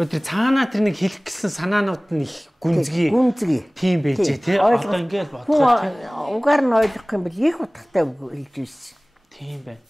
Гэхдээ тэр цаанаа тэр нэг хэлэх гэсэн санаанууд нь их гүнзгий. гүнзгий. Тийм байж тий. Одоо бодоход тий. угаар нь ойлгох юм бол их утгатай үг хэлж ирсэн. тийм байна.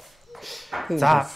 За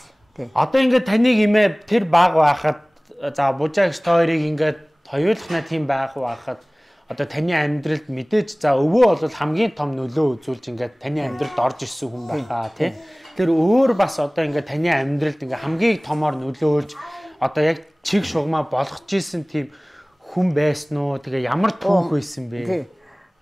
одоо ингээд таныг имээ тэр баг байхад за бужаагч тоорыг ингээд хоёулахна тийм байх байхад одоо таны амьдралд мэдээж за өвөө бол хамгийн том нөлөө үзүүлж ингээд таны амьдралд орж ирсэн хүн байхаа тий. Тэр өөр бас одоо ингээд таны амьдралд ингээд хамгийн томоор нөлөөлж одоо яг чиг шугамаа болгож исэн тийм хүн байсан уу? Тэгээ ямар түүх байсан бэ? Тий.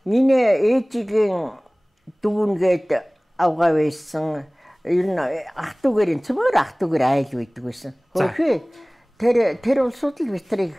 Миний ээжигийн дүүнгээд авгаа байсан. Ер нь ах トゥ гэрийн цөмөр ах トゥ гэр айл байдаг байсан. За. Хөөе. Тэр тэр улсууд л битрийг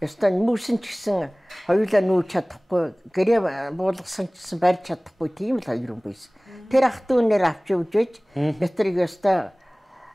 Ястаа нүүсэн ч гэсэн хоёулаа нүүж чадахгүй, гэрээ буулгасан ч гэсэн барьж чадахгүй тийм л хоёр хүн байсан. Тэр ах トゥ нэр авч өгчөөж битрийг ястаа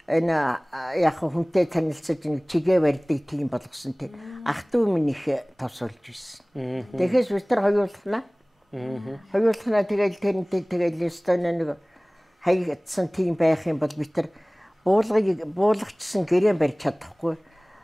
энэ а, яг хүнтэй танилцаж нэг чигээ барьдаг тийм болгосон тийм ах トゥ минь их тосолж ирсэн. Тэгэхээс бид нар хоёулахнаа. Хоёулахнаа тэгэл тэрнтэй тэгэл ястаа нэг хаягдсан тийм байх юм бол бид нар буулгыг буулгачсан гэрээ барьж чадахгүй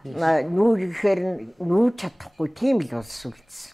На- нүүрэхээр нь нүүж чадахгүй тийм л улс үлдсэн.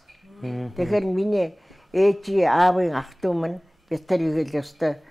Тэгэхээр миний ээжи аавын ах トゥ мань битэрийг л ёстой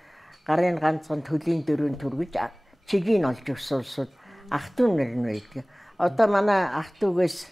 гарын ганцхан төлийн дөрөв төргөж а- чигийг нь олж өгсөн улсууд ах トゥ нар нь байдаг. Одоо манай ах トゥ гээс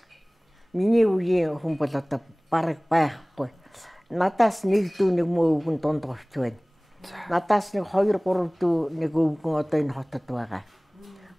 миний үеийн хүн бол одоо бараг байхгүй. Надаас нэг дүү нэг мөө өвгөн дунд говч байна. Надаас нэг 2 3 дүү нэг өвгөн одоо энэ хотод байгаа.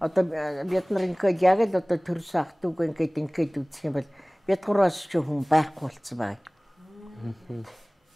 Одоо бид нар ингээд яг л одоо төрсөн ах トゥ ингээд ингээд үзэх юм бол бид гураас ч хүн байхгүй болцсон байна.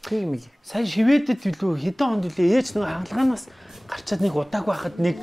Тийм л. Сайн шивэдэд билүү хэдэн хонд билээ ээж нэг хаалганаас гарчаад нэг удааг байхад нэг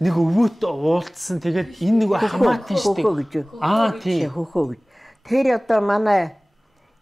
нэг өвөөт уулцсан тэгээд энэ нэг хамаатан штеп. Хөхөө гэж. Аа Тий, тийм. хөхөө гэж. Тэр одоо манай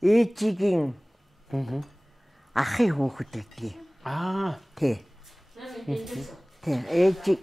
ээжигийн ахын хүүхэд гэдгийг. Аа Тий. Тий, ээжиг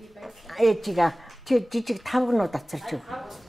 ээжига чи жижиг тавгнууд ацарч өг.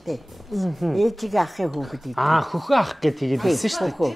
Тий. Ээжигийн ахын хүүхэд гэдэг. аа хөхөө ах гэж тэгээд хэлсэн штеп. хөхөө.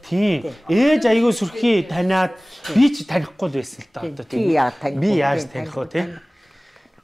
Тийм. Ээж айгүй сүрхий таниад би ч танихгүй л байсан л та одоо танихгүй, Би яаж таних вэ тий?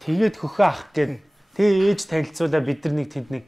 Тэгээд хөхөө ах гэд тэгээ ээж танилцуулаа бид нар нэг тэнд нэг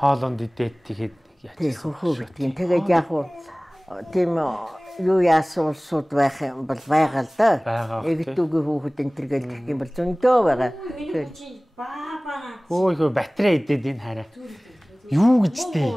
хоолонд идээд тэгээд Тий, яачихсан. хөхөө гэдгийг. Тэгээд яг уу тийм юу яасан улсууд байх юм бол байгаа л да. Эгдүүгийн хүүхэд энэ төр гэл гэх юм бол зөндөө байгаа. Чи баа баа. Хөөе хөө батарей идээд энэ хараа. Юу гэж тий?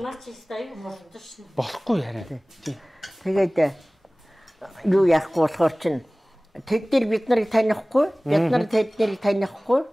Болохгүй хараа. Тий. Тэгээд э, юу яахгүй болохоор чинь тэд нар бид нарыг танихгүй, бид нар тэднийг танихгүй.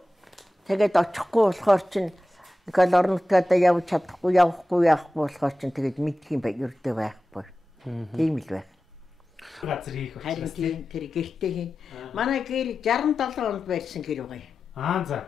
Тэгээд очихгүй болохоор чинь ингээл орон нутгада явж чадахгүй, явахгүй яахгүй болохоор чинь тэгээд мэдх юм бай ердөө байхгүй. Тийм л байх. газар хийх Харин учраас тийм тэр гэртээ хийн. Манай гэр 67 онд барьсан гэр байгаа. Аа за.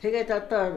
Тэгээд одоо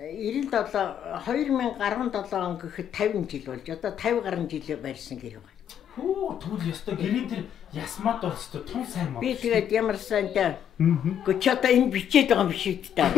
97 2017 он гэхэд 50 жил болж одоо 50 гаруй жил барьсан гэр байгаа. Хүү тэгвэл ёстой гэрийн тэр ясмат бол ёстой тун сайн мод. Би тэгээд ямар санда гүч одоо энэ бичээд байгаа юм үү та.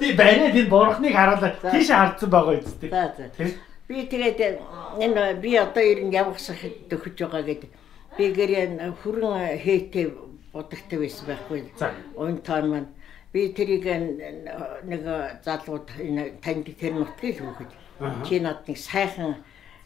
Би бариад энэ бурхныг харуулаад тийш хардсан байгаа үстэй. За за. Тэ? Би тэгээд энэ би одоо ер нь явахсах төхөж байгаа гэдэг. Би гэрээ хүрэн хээтэй бодогтой байсан байхгүй. За. Уун тоон маань би тэрийг нэг залууд энэ танд тэр нутгийг хүүхэд. Чи над нэг сайхан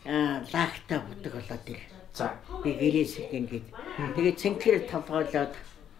аа, лагта будаг болоод ир. За. Би гэрээс гин гээд. Тэгээд цэнхэр толгойлоод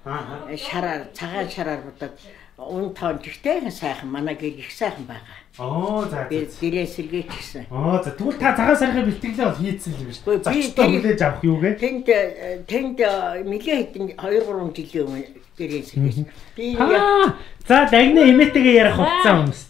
Аа. шараар цагаан шараар будаг уун тоон жигтэй сайхан манай гэр их сайхан байгаа. Оо за. Би гэрээс сэргийч гисэн. Оо за тэгвэл та цагаан сархи бэлтгэлээ бол хийцэн юм би Зочдоо тэр- хүлээж авах юу гэ? Тэнд э, тэнд нэлээ хэдэн 2 3 жилийн өмнө гэрээс сэргийч. Би яа-. За дагны эмээтэйгээ ярих хугацаа өмс.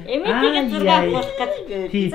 Эмээтэйгээ Аа, зураг авах гэдэг. Тий.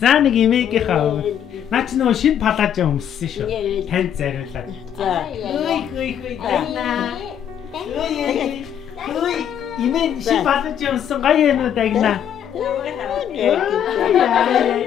За нэг эмээгийнхаа наа чи нөгөө шин палажа өмссөн шүү. Танд зариулаад. За. Үй үй үй дагна. Үй үй. Үй имэн шин палажа өмссөн гоё юм уу дагна.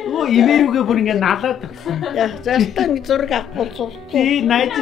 Оо имэрүүгээ бүр ингэ налаад өгсөн. Застаа нэг зураг авах бол Тий найз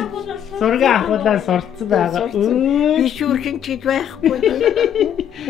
зураг авахудаа сурцсан байгаа. Би шүүрхэн чид байхгүй.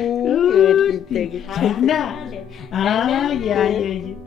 Үгүй Дагна. Аа яа яа.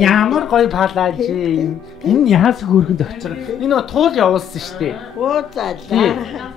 Ямар гоё палаж юм. Энэ яас хөргөнд очир. Энэ туул явуулсан шүү дээ. Оо залаа.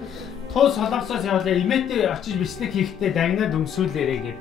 Туул солонгосоос явуулаа имээтэй очиж бичлэг хийхдээ дагнаад өмсүүлээрэ гэд.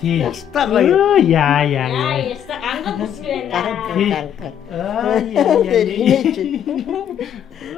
За. Тий. Ястаа гоё. Оо яа яа Аа, яа. яста ганган бүсгүй байна. Тий. Ганга. Аа яа яа.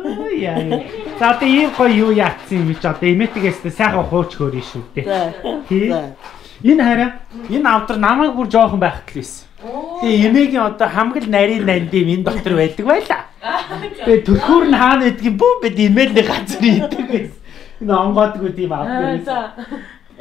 Оо яа. За одоо ийм гоё юу яатсан юм чи одоо имээтэйгээс сайхан хууч хөөрөн шүү дээ. За. Тий. За. Энэ хараа энэ авдар намайг бүр жоохон байхад л байсан. Тэгээ эмээгийн одоо хамгал нарийн нандим энэ дотор байдаг байлаа. Тэгээ төрхүүр нь хаана байдгийг бүү бид имэйлний газар идэг байсан. Энэ онгоодгүй тийм авдар.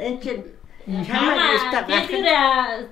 Энд чинь чамаа Чамаа ястаа бид гахын нэр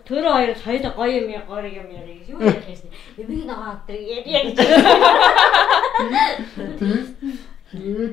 төр хоёр хоёул гоё юм гоё юм ярих юу ярих юм. Эмийг нэг тэр яриа гэж.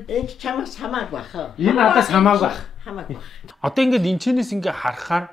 энд чамаас хамааг баха. Энэ надаас хамаагүй байх. Хамааг бах. Одоо ингээд энэчнээс ингээ харахаар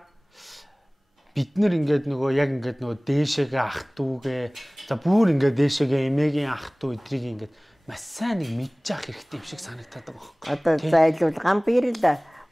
бид нэр ингээд нөгөө яг ингээд нөгөө дээшээгээ ах トゥ угээ за бүр ингээд дээшээгээ эмээгийн ах トゥ эдрийг ингээд маш сайн нэг мэдж авах хэрэгтэй юм шиг санагдаад байгаа байхгүй. Одоо зайлуул гам бирэл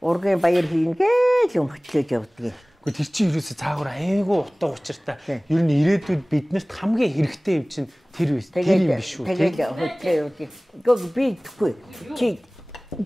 ургийн баяр хийн гэж өмчлөөж явдгийг. Гэхдээ тэр чинь ерөөсөө цаагаар айгүй утга учиртай. Ер нь ирээдүйд биднэрт хамгийн хэрэгтэй юм чинь тэр биш. Тэр юм биш үү? Тэгээд хөтлөө явдгийг. Гог би итгэхгүй. Чи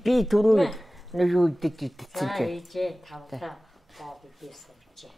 би түрүү нэг юу идэж идсэн За чи. ээжээ тавлаа боо бидээс авчээ.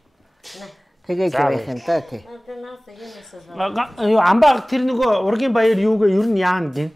Тэгээд явах юм да тий. Юу, Амбаг тэр нөгөө ургийн баяр юугээ ер нь яана гин.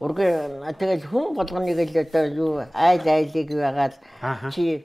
Ургийн тэгэл хүн болгоныг л одоо юу айл айлыг байгаад чи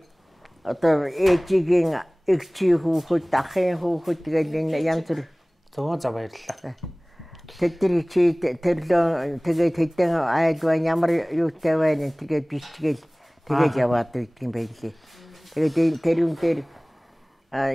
одоо ээжигийн эгчи хүүхэд ахын хүүхэд тэгэл энэ янз бүр Зөө за баярлалаа. тэдний чи тэрлөө тэгээд хэдэн айл ба ямар юутай байна тэгээд бичгээл тэгээд яваад үйдэг юм байлээ. Тэгээд энэ тэрүүн дээр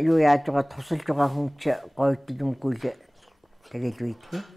юу яаж байгаа тусалж байгаа хүн чи гойд юмгүй л тэгээд үйдэг.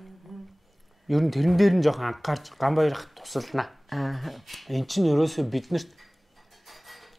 Ер нь тэрэн дээр нь жоохон анхаарч гам баярах тусалнаа. Аа Эн чинь ерөөсөө биднэрт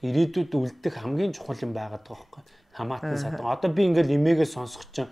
ирээдүйд үлдэх хамгийн чухал юм байгаад байгаа байхгүй. Хамаатан садан. Одоо би ингээл эмээгээ сонсох чинь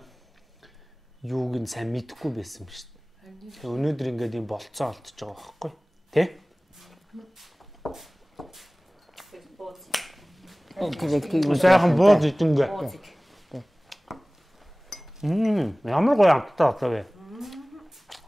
юуг нь сайн мэдэхгүй байсан юм шүү дээ. Тэгээ өнөөдөр ингээд юм болцоо олдож байгаа байхгүй. Тийм Сайхан бууз идэнгээ. Мм, ямар гоё амттай болоо вэ?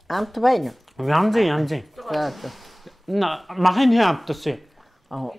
Амт байна. Янзын янзын. За за. На махын хэ амтсан. Аа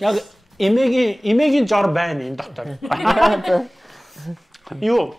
Яг эмээгийн эмээгийн жор байна энэ дотор. Юу?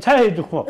Цай хийх үү?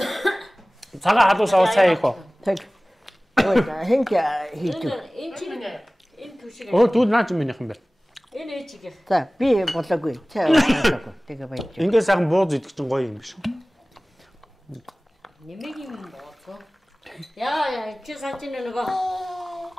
Цагаан халуус аваа цай хийх үү? тэг. Ой хэнк хийдэг. энэ чинь энэ түшиг Оо дүүд наач минийхэн байна. энэ ээжигээ. За би болоогүй. Цаа болоогүй. Тэгээ баяж. Ингээ сайхан бууз идэх чинь гоё юм биш үү? Нэмэг юм бооцоо. Яа яа чи сачны нөгөө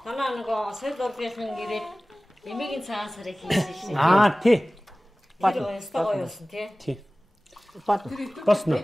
танаа нөгөө соёл ургийнхын гэрээд нэмэгийн цагаан сарыг хийсэн шээ. Аа тий. Гоё болсон тий. Тий. бод. Босно.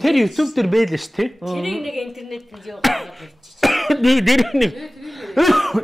Тэр YouTube дээр бэлээ ш тий. Тэрийг нэг интернет видео гаргаад ирчих. Нэг дээр нэг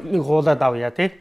нэг хуулаад авъя тий.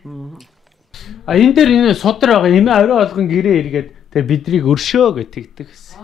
А энэ дээр энэ судар байгаа эмээ орой олгон гэрээ эргээд тэгээ бидрийг өршөө гэж тэгдэг гэсэн.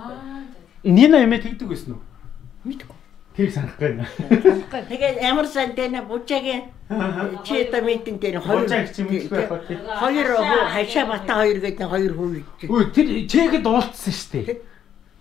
Нина эмээ тэгдэг байсан уу? Мэдгүй. Тэр санахгүй байна. Тэгээд ямар сан тэнэ бучаагийн чи та мэдэн дээр хоёр хоёр хашаа бата хоёр гэдэг нь хоёр хүү гэж. Үй тэр чегэд уулцсан шүү дээ.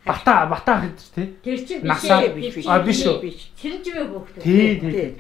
Бата бата хэд тий. Тэр чинь биш биш. А биш үү? Тэр ч вэ хөөхтэй. Тий тий.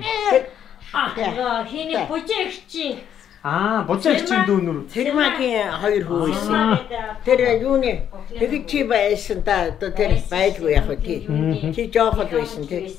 Аа хийний бужиг чинь Аа, бужааг чинь дүүнүр. Цэрмагийн хоёр хүү байсан. Тэр юуны тэгэд чи байсан та одоо тэр байлгүй яг үү тий. Чи жоох л байсан тий.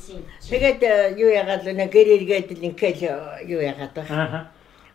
Тэгээд юу ягаад л нэ гэрэргээд л ингээл юу ягаад байх. Аа.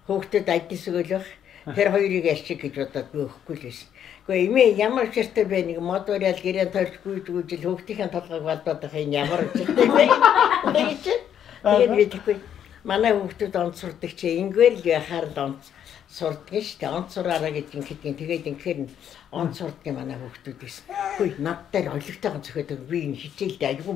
Хүүхдэд айдас өгөл байх. Тэр хоёрыг ачиг гэж бодоод би өгөхгүй л байсан. Гэхдээ эмээ ямар учиртай бэ нэг мод уриал гэрээ торч гүйж гүйжил хүүхдийн толгойг балдаад байх энэ ямар учиртай бэ? Тэгээд би тэгэхгүй манай хүүхдүүд онц сурдаг чи ингээл л яхаар л онц сурдаг шүү дээ. Онц сураараа гэж ингэдэг. Тэгээд инхээр нь онц сурдаг манай хүүхдүүд байсан. Хөөе над дээр олигтойгоо зөхөдөг би энэ хичээлд айгүй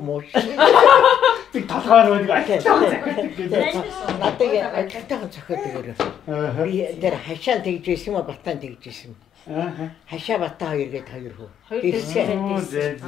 муу шүү. Тэг толгойр байдаг ажил. Надад олигтойгоо зөхөдөг өөрөө. Би дээр хашаан тэгж байсан юм уу батан тэгж байсан. Аа. Хашаа бата хоёр гээд хоёр. Оо, зэ.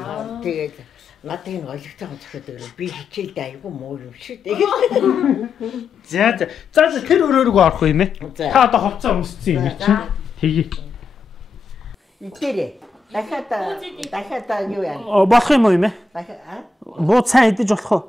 Тэгээд надад энэ олигтойгоо зөхөдөг би хичээлд айгүй муу юм шүү дээ. За за. За за тэр өрөөргөө орох юм ээ. Та одоо хувцас өмссөн юм чинь. Тэгье. Идэрээ. Дахиад дахиад юу яа? Болох юм уу юм ээ? Дахиад аа? Бууд сайн идэж болох уу?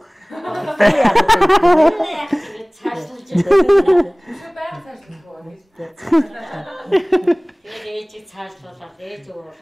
цаашлуулж байнга цаашлахгүй. Тэгээд ээжийг цаашлуулаад ээж уурал.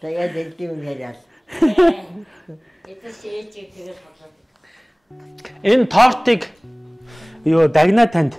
Тэгээд элдийн үнээр яа. Энэ тортыг юу дагна танд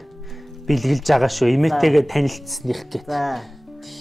бэлгэлж байгаа шүү. Имээтэйгээ танилцсных гэж. За.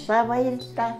За баярлалаа.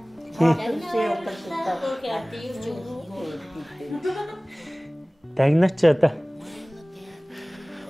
Дагна ч одоо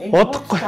Удахгүй.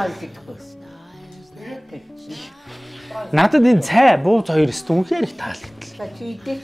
надад энэ цай бууз хоёр өст үнэхээр их таалагдл. За чи идэх.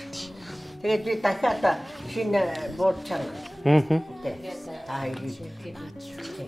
Тэгээд би дахиад шинэ буур чанга. Аа. Аа.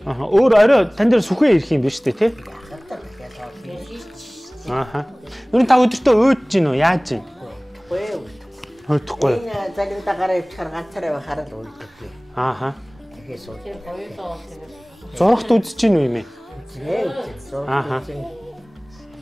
Аа. Өөр орой тань дээр сүхээ ирэх юм биш үү те? Аа. Нүрэн та өдөртөө өөдөж гин үү? Яаж гин? Хөөе. Өөдөхгүй. Энэ залимда гараа ивчхаар ганцаараа байхаар л үлддэг. Хоёулаа бол тэгээд Зурагт үзэж гин үү юм ээ? Зээ. Ааха. Зургт үзэн.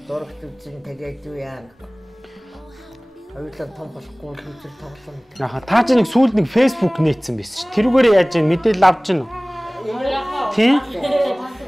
Зургт үзэн тэгээд юу яана. Хоёулаа том болохгүй л үзэл тоглоом. Ааха. Та ч нэг сүүлд нэг Facebook нээсэн байсан чи. Тэрүүгээр яаж гин мэдээлэл авч үү? Тийм?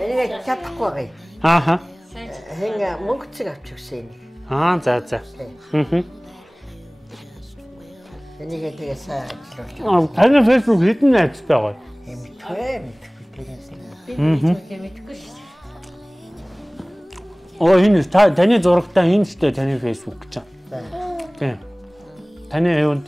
Энийг чадахгүй байгаа юм. Ааха. Хэн мөнгө цэг авч өгсөн юм. Аа за за. Аа. Энийг тэгээ сайн ажиллуулж. Аа, таны Facebook хэдэн найзтай байгаа? Мэдгүй мэдгүй тэрээс. би мэдгүй шүү. Оо энэ та таны зурагтай энэ ч таны Facebook ч. За. Тийм. Таны юунд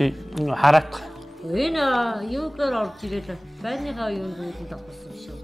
хараах. Энэ юугаар орж ирээд байныхаа юунд үүдэн тогтсон шүү.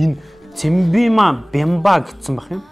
Энэ Цэмбима Бямба гэсэн бах юм.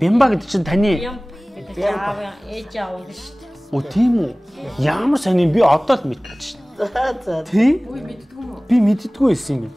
Бямба гэдэг чинь таны ээж аав нь шүү. Оо тийм үү? Ямар сайн юм би одоо л мэдчихэж байна. За за. Тийм? Үй мэддгүй юм уу? Би мэддэггүй байсан юм.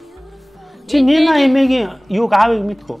Чи Нина эмээгийн юуг аавыг мэдгүй.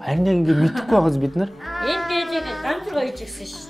Харин яг ингэ мэдхгүй байгааз бид нар. Энэ дээдийг ганцраг ойж гисэн шүү.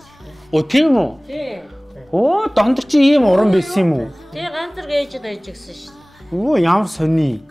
Оо тийм үү? Тий. Оо дондор чи ийм уран байсан юм уу? Тий ганцраг ээжэд ойж гисэн шүү. Оо ямар сони.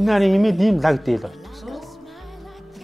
Энэ харин эмээд ийм лаг дээл байна.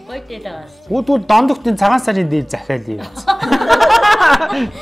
Гой дээлээс. Оо тэгвэл дондогт энэ цагаан сарын дээл захиал юм.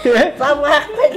Тэ? За байхгүй.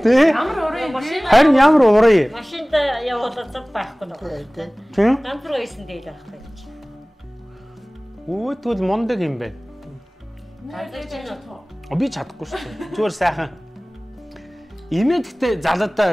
Тэ? Амар урын машин Харин ямар уран. Машинд явуулаад зав байхгүй нөө. Тийм? Ганцраг ойсон дээр байхгүй. Тэгвэл мундаг юм байна. Чинь Би чадахгүй шүү дээ. Зүгээр сайхан. Имээ гэхдээ залуудаа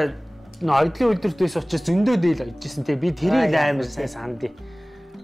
ойдлын үйлдвэртээс учраас зөндөө дээл ойжсэн те. Би тэрийг амар сайн сандъя.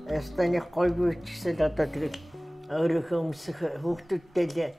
Эстаны гойгүй чисэл одоо тэгэл өөрийнхөө өмсөх хүүхдүүдтэй л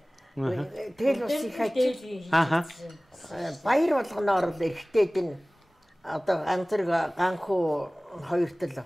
тэгэл бас их ажил Ааха. баяр болгоноор л эргэжтэйд нь одоо ганцраг ганхуу хоёрт л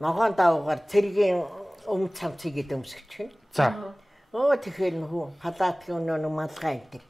ногоон давуугаар цэргийн өм цамцыг идэв өмсгч байна. За. Оо тэгэхээр нөхөө халаат өнөө нэг малгай энэ.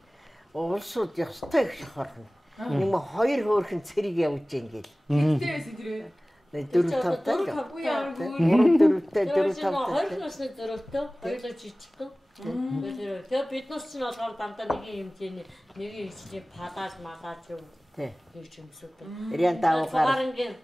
Улсууд ёстой их шохорно. Нэг м хоёр хөөрхөн цэрэг явж ингээл. Тэ байсан тэр. Дөрөв тавтай. Дөрөв тавтай. Гурав дөрөвтэй дөрөв Тэр чинь хоёр тавтай. насны дөрөвтэй, хоёулаа жижигхэн. Тэгээ бид нар чинь болохоор дандаа нэг юм хэмжээний нэг юм хэмжээний падаж мадаж юм Тий. гэж юмсууд. Ириан даваагаар Гарангийн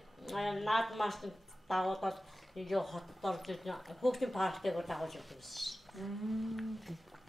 наад маш даваад юу хотод орж иж хүүхдийн парктайг дагуулж явдаг байсан шүү.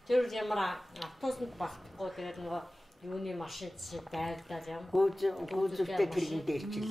Тэр ямар автобусд багтахгүй тэгээд нөгөө юуны машин чинь дайгдаад юм. гүүз гүүзөвтэй тэрэгэн дээрчил.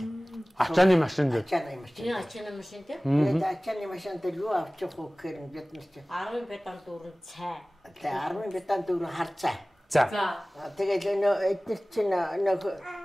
Ачааны машин дээр. Ачааны машин. Тийм ачааны машин тийм. Тэгээд ачааны машин дээр юу авчих вэ гэхээр бид нар чи 10 бедан дүүрэн цай. тэгээ 10 бедан дөрөв харцаа. За. За. А, Тэгэл нөө эдгээр чинь нэг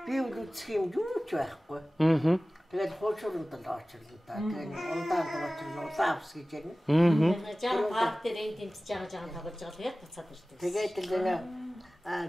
би үзэх юм юу ч байхгүй. Аа. Тэгэл хуучранд л очрлоо да. Тэгээд ундаа очрлоо улаан авс гэж ярина. Аа. Жаа парк дээр энэ тэмцэж байгаа жахан тоглож байгаа л яг буцаад ирдэг. Тэгээд л нөө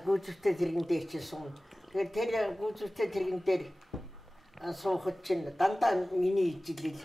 гүүзөвтэй тэрэгэн дээр чи суун. Тэгээд тэр гүүзөвтэй тэрэгэн дээр а, суухад чинь дандаа миний ижилэл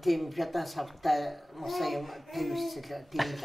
тийм ядаа савтай мосоо юм тэмцэл тийм л.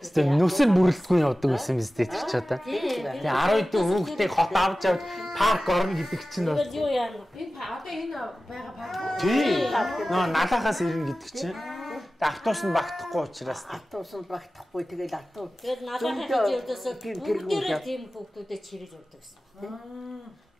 Тэгээ нүсэр бүрэлдэхүүн явдаг байсан биз дээ тэр ч одоо. Тийм. Тэгээ 10 дэх хүүхдээ хот авч авч парк орно гэдэг чинь бол юу яана? Энэ па- одоо энэ байгаа парк. тий. Нөө налахаас ирнэ гэдэг чинь. Тэгээ автобус нь багтахгүй учраас Атуусан багтахгүй тэгэл хажууд ердөөсөө тийм тэргүүн бүгдээрээ тийм хүүхдүүдэд чирэж өгдөг гэсэн.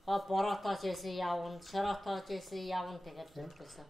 А боротоож яасан явна, шоротоож яасан явна тэгээд өгдөгсөн.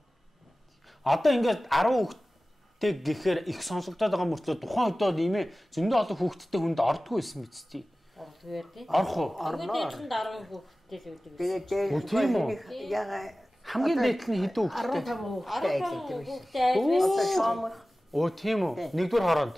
Одоо ингээд 10 хүүхдээ гэхээр их сонсогдоод байгаа мөртлөө тухайн үедээ нэмээ зөндөө олон хүүхдтэй хүнд ордгоо байсан биз дээ. Ордгоор тий. Орох уу? Орно. Тэгээд даруй хүүхдтэй л өгдөг. Тэгээд тийм үү? яга Хамгийн дээдл нь хэдэн хүүхдтэй? 15 хүүхдтэй шиг. Хүүхдтэй Одоо шоомох Өө тийм үү? Нэгдүгээр хороонд.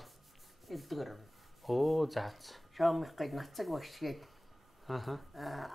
элдгэр. Өө за. за. Шоомох гэж нацаг багшгээд Ааха.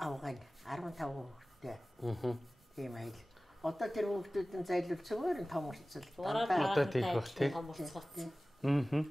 авгань 15 хүүхдтэй. Аа. Тийм айл. Одоо тэр хүүхдүүдийн зайлуул зүгээр нь том Дандаа Одоо тийх бах, тий. Хамарцгац. Аа.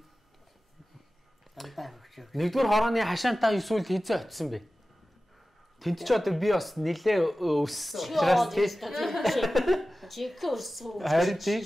дандаа хөвчөө. Нэгдүгээр хорооны хашаантаа эсвэл хизээ очсон бэ? Тэнд ч одоо би бас нилээ өссөн учраас тий. Чик өссөн. Харин тий.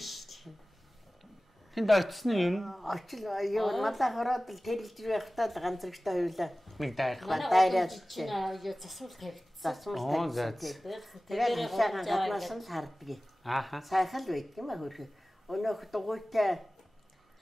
Тэнд очсон нь юм Очил юу малаа хороод л тэрэлж байхдаа л ганцрагтай хоёулаа нэг дайрах. Манай Дайраад чинь юу засвал тавигдсан. засмал Оо, за, тавьсан. за. Тэгээд хашаагаа гаднаас нь харддаг. Ааха. Сайхан л байдаг юм а хөрхөө. Өнөөх дугуйтай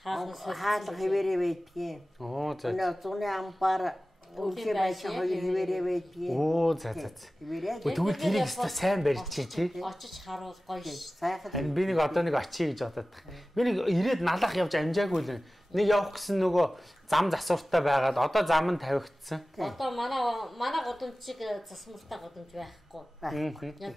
Хаалга хിവэрэ байдгийн. Оо за. Өнөө зуны амбар үлээ байж хоёр хിവэрэ байдгийн. Оо за за. за. Тэгвэл тэрийг өстө сайн барьчих тий. Очиж харуул гоё ш. сайхан. Харин би нэг одоо нэг очие гэж бодоод байна. Би нэг ирээд налах явж амжаагүй л. Нэг явах гэсэн нөгөө зам засвартай байгаад одоо зам нь тавигдсан. Одоо манай манай годомчиг засмуртай годомж байхгүй. байхгүй. Яг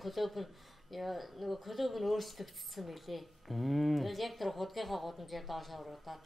клуб нь нөгөө клуб нь өөрчлөгдсөн мөлий. Мм. Тэгээд яг тэр худгийнхаа годомжээ доош авруудаад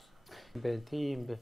Бэ тийм бэ.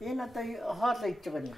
Энэ одоо хоол иж байгаа юм.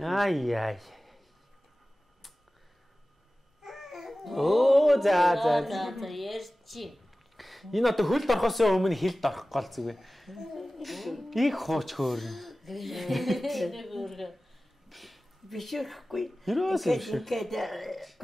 Ай яй. Оо за за. за. ярьчи. Энэ одоо хөлд орохоос өмнө хилд орохгүй л зүгээр. Их хууч хөөрнө. Нэг өөр Бишэхгүй. Юус юм шиг. Ингээд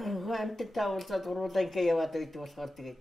хамтд таавалцаад уруулаа ингээ яваад байдаг болохоор тэгээд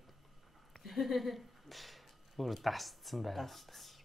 Бүр дасцсан байна. тас.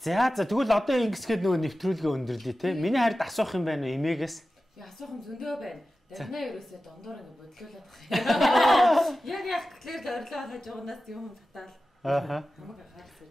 За за тэгвэл одоо ингэсгээд нөгөө нэвтрүүлгээ өндөрлөе те. Миний хард асуух юм байна уу эмээгээс? Асуух юм зөндөө байна. Дахнаа ерөөсөө дондор ингэ бодлуулаад байгаа. Яг яг гэхлээр л орилоо хаж угнаас юм татаал. Аа.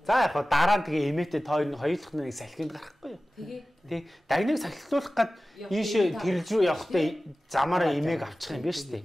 За яг хоо дараа нь тэгээ эмээтэй та хоёр нь хоёулах нэг салхинд гарахгүй юу? Тэгээ Тий. Дагныг сахилуулах гад ийшээ тэрэл рүү явахдаа замаараа эмээг авчих юм биш үү?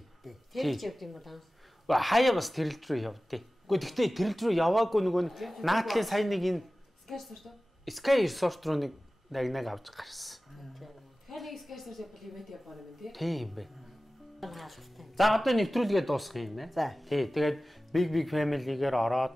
тэр ч явд юм уу таа. Хаяа бас тэрэл рүү явдээ. Гэхдээ тэгтээ тэрэл рүү яваагүй нөгөө наадлын сайн нэг энэ скаш сорт. Sky Resort руу нэг дагнаг авч гарсан. Тэгэхээр нэг скаш сорт явбал ивент явбаар юм тий. Тийм бэ. Хаалгатай. За одоо нэвтрүүлгээ дуусгах юм байна. За. Тий. Тэгээд Big Big Family-гээр ороод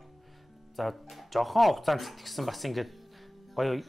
за жохон хугацаанд тэгсэн бас ингээд гоё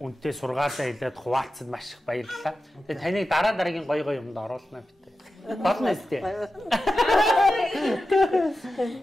үнтэй сургаалаа хэлээд хуваалцад маш их баярлалаа. Тэгээд таныг дараа дараагийн гоё гоё юмд оруулнаа битээ. Болно үстэй.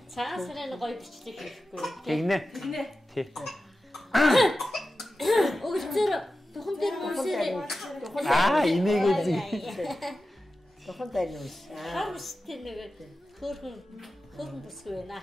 Цагаан сарын гоё бичлэг хийхгүй. Тэгнэ. Тэгнэ. Тий. Өгөлцөр тухам дээр мөсөө Аа, инээгээ зүй. Тохон тай нүс. хар өстэй нэг хөөрхөн хөөрхөн бүсгүй байна.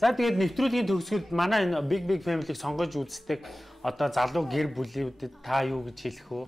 За тэгээд нэвтрүүлгийн төгсгөлд манай энэ Big Big Family-г сонгож үздэг одоо залуу гэр бүлүүдэд та юу гэж хэлэх вэ?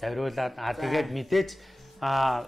зориулаад аа тэгээд мэдээж аа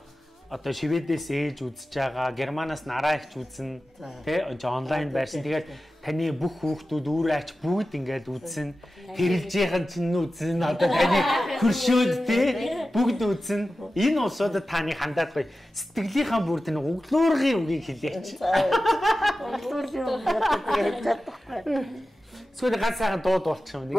одоо шивэдээс ээж үзэж байгаа, германаас нараа ихч үзнэ, тий онлайн байрсан. Тэгээд таны бүх хүүхдүүд үүрээч бүгд ингээд үзнэ. Тэрэлжийнхэн чинь үзнэ. Одоо таны хөршөөд тий бүгд үзнэ. Энэ улсуудад таны хандаад гоё сэтгэлийнхаа бүр тань углуургын үгийг хэлээч. Углуурын үг хэлж чадахгүй. Сүүл ганц сайхан дууд болчих юм. Нэг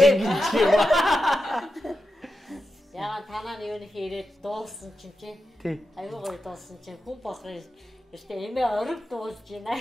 жингинчлээ ба. Яагаад танаа нь юуны хэрэг дуулсан чинь чи Тий. аюу гоё дуулсан чинь хүн болохын эртээ эмээ орог дуулж байна.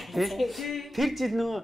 Тэр жил нөгөө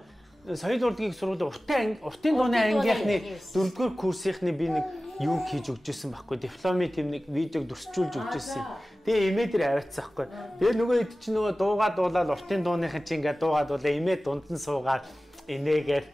соёл урлагийн сургуулийн уртын уртын дууны ангийнхны дөрөвдүгээр курсынхны би нэг юу хийж өгч ирсэн байхгүй дипломын тэм нэг видеог дүрсчүүлж өгч ирсэн. Тэгээ эмээ дээр аваацсан байхгүй. Тэгээ нөгөө хэд чи нөгөө дуугаа дуулаад уртын дууныхан чи ингээд дуугаа дуулаа эмээ дунд нь суугаад инээгээр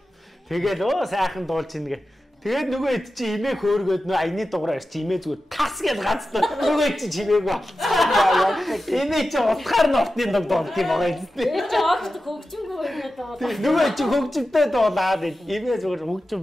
тэгэл өө сайхан дуулж ийн гэ. Тэгээд нөгөө хэд чи эмээ хөөргөөд нөө аяны дугаараа ирч эмээ зүгээр тас гэж ганцтай нөгөө чи чимээг болцсон. Эмээ чи утгаар нь уртын дуг дуулт юм байгаа юм. Тэр чи огт хөгжимгүй юм даа. Нөгөө чи хөгжимтэй дуулаад эмээ зүгээр хөгжим.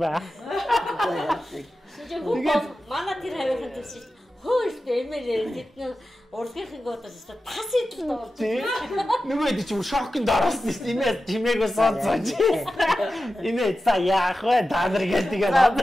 Чи хүн бол манай тэр хавийнхын төс шүү. Хөөстэй эмээ тэд нэг урлагийнх бодож шүү. Тас идэл дуулж. Нөгөө хэд чи шокнд орсон шүү. Эмээ чимээг сонсож. Эмээ за яах вэ? Та нар гэл тэгээ над.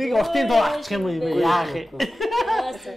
Нэг уртын дуу авчих юм уу эмээ яах юм?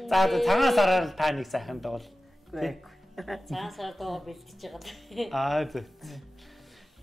За цагаан сараар та нэг сайхан дуул. Цагаан сар доо бэлтгэж байгаа. Аа за.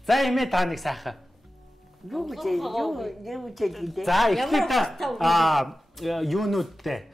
За эмээ та нэг сайхан. Юу гэж юу гэж хэлээ. За эхлээд аа юунуудтай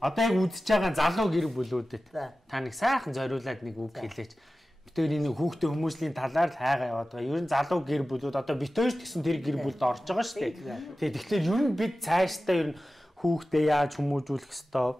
одоо яг үзэж байгаа залуу гэр бүлүүдэд та нэг сайхан зориулаад нэг үг хэлээч. Битүүр энэ хүүхдээ хүмүүсийн талаар л хайгаа яваад байгаа. Ер нь залуу гэр бүлүүд одоо битүүр ч гэсэн тэр гэр бүлд орж байгаа шүү дээ. Тэгээ тэгэхээр ер нь бид цаашдаа ер нь хүүхдээ яаж хүмүүжүүлэх ёстой?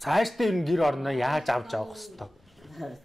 Цаашдаа ер нь гэр орноо яаж авч явах ёстой?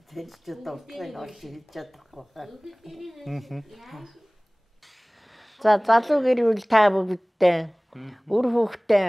Тэр ч дуртай олж хийж чадахгүй. За залуу гэр бүл та бүгдтэй үр хүүхдээ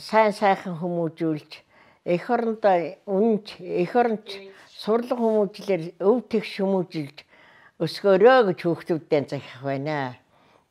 сайн сайхан хүмүүжүүлж эх орондоо үнэнч эх оронч сурлаг хүмүүжлэр өв тэгш хүмүүжилж өсгөөрөө гэж хүүхдүүдтэй захих байна.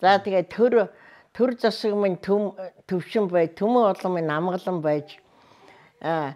За тэгээ төр төр засаг минь төм төвшин бай төмөн олон минь амгалан байж а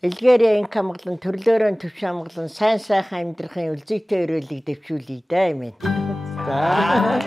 Илгээрээ инк амгалан төрлөөрөө төвш амгалан сайн сайхан амьдрахын үлзийтэй өрөөлийг дэвшүүлье да юм. За.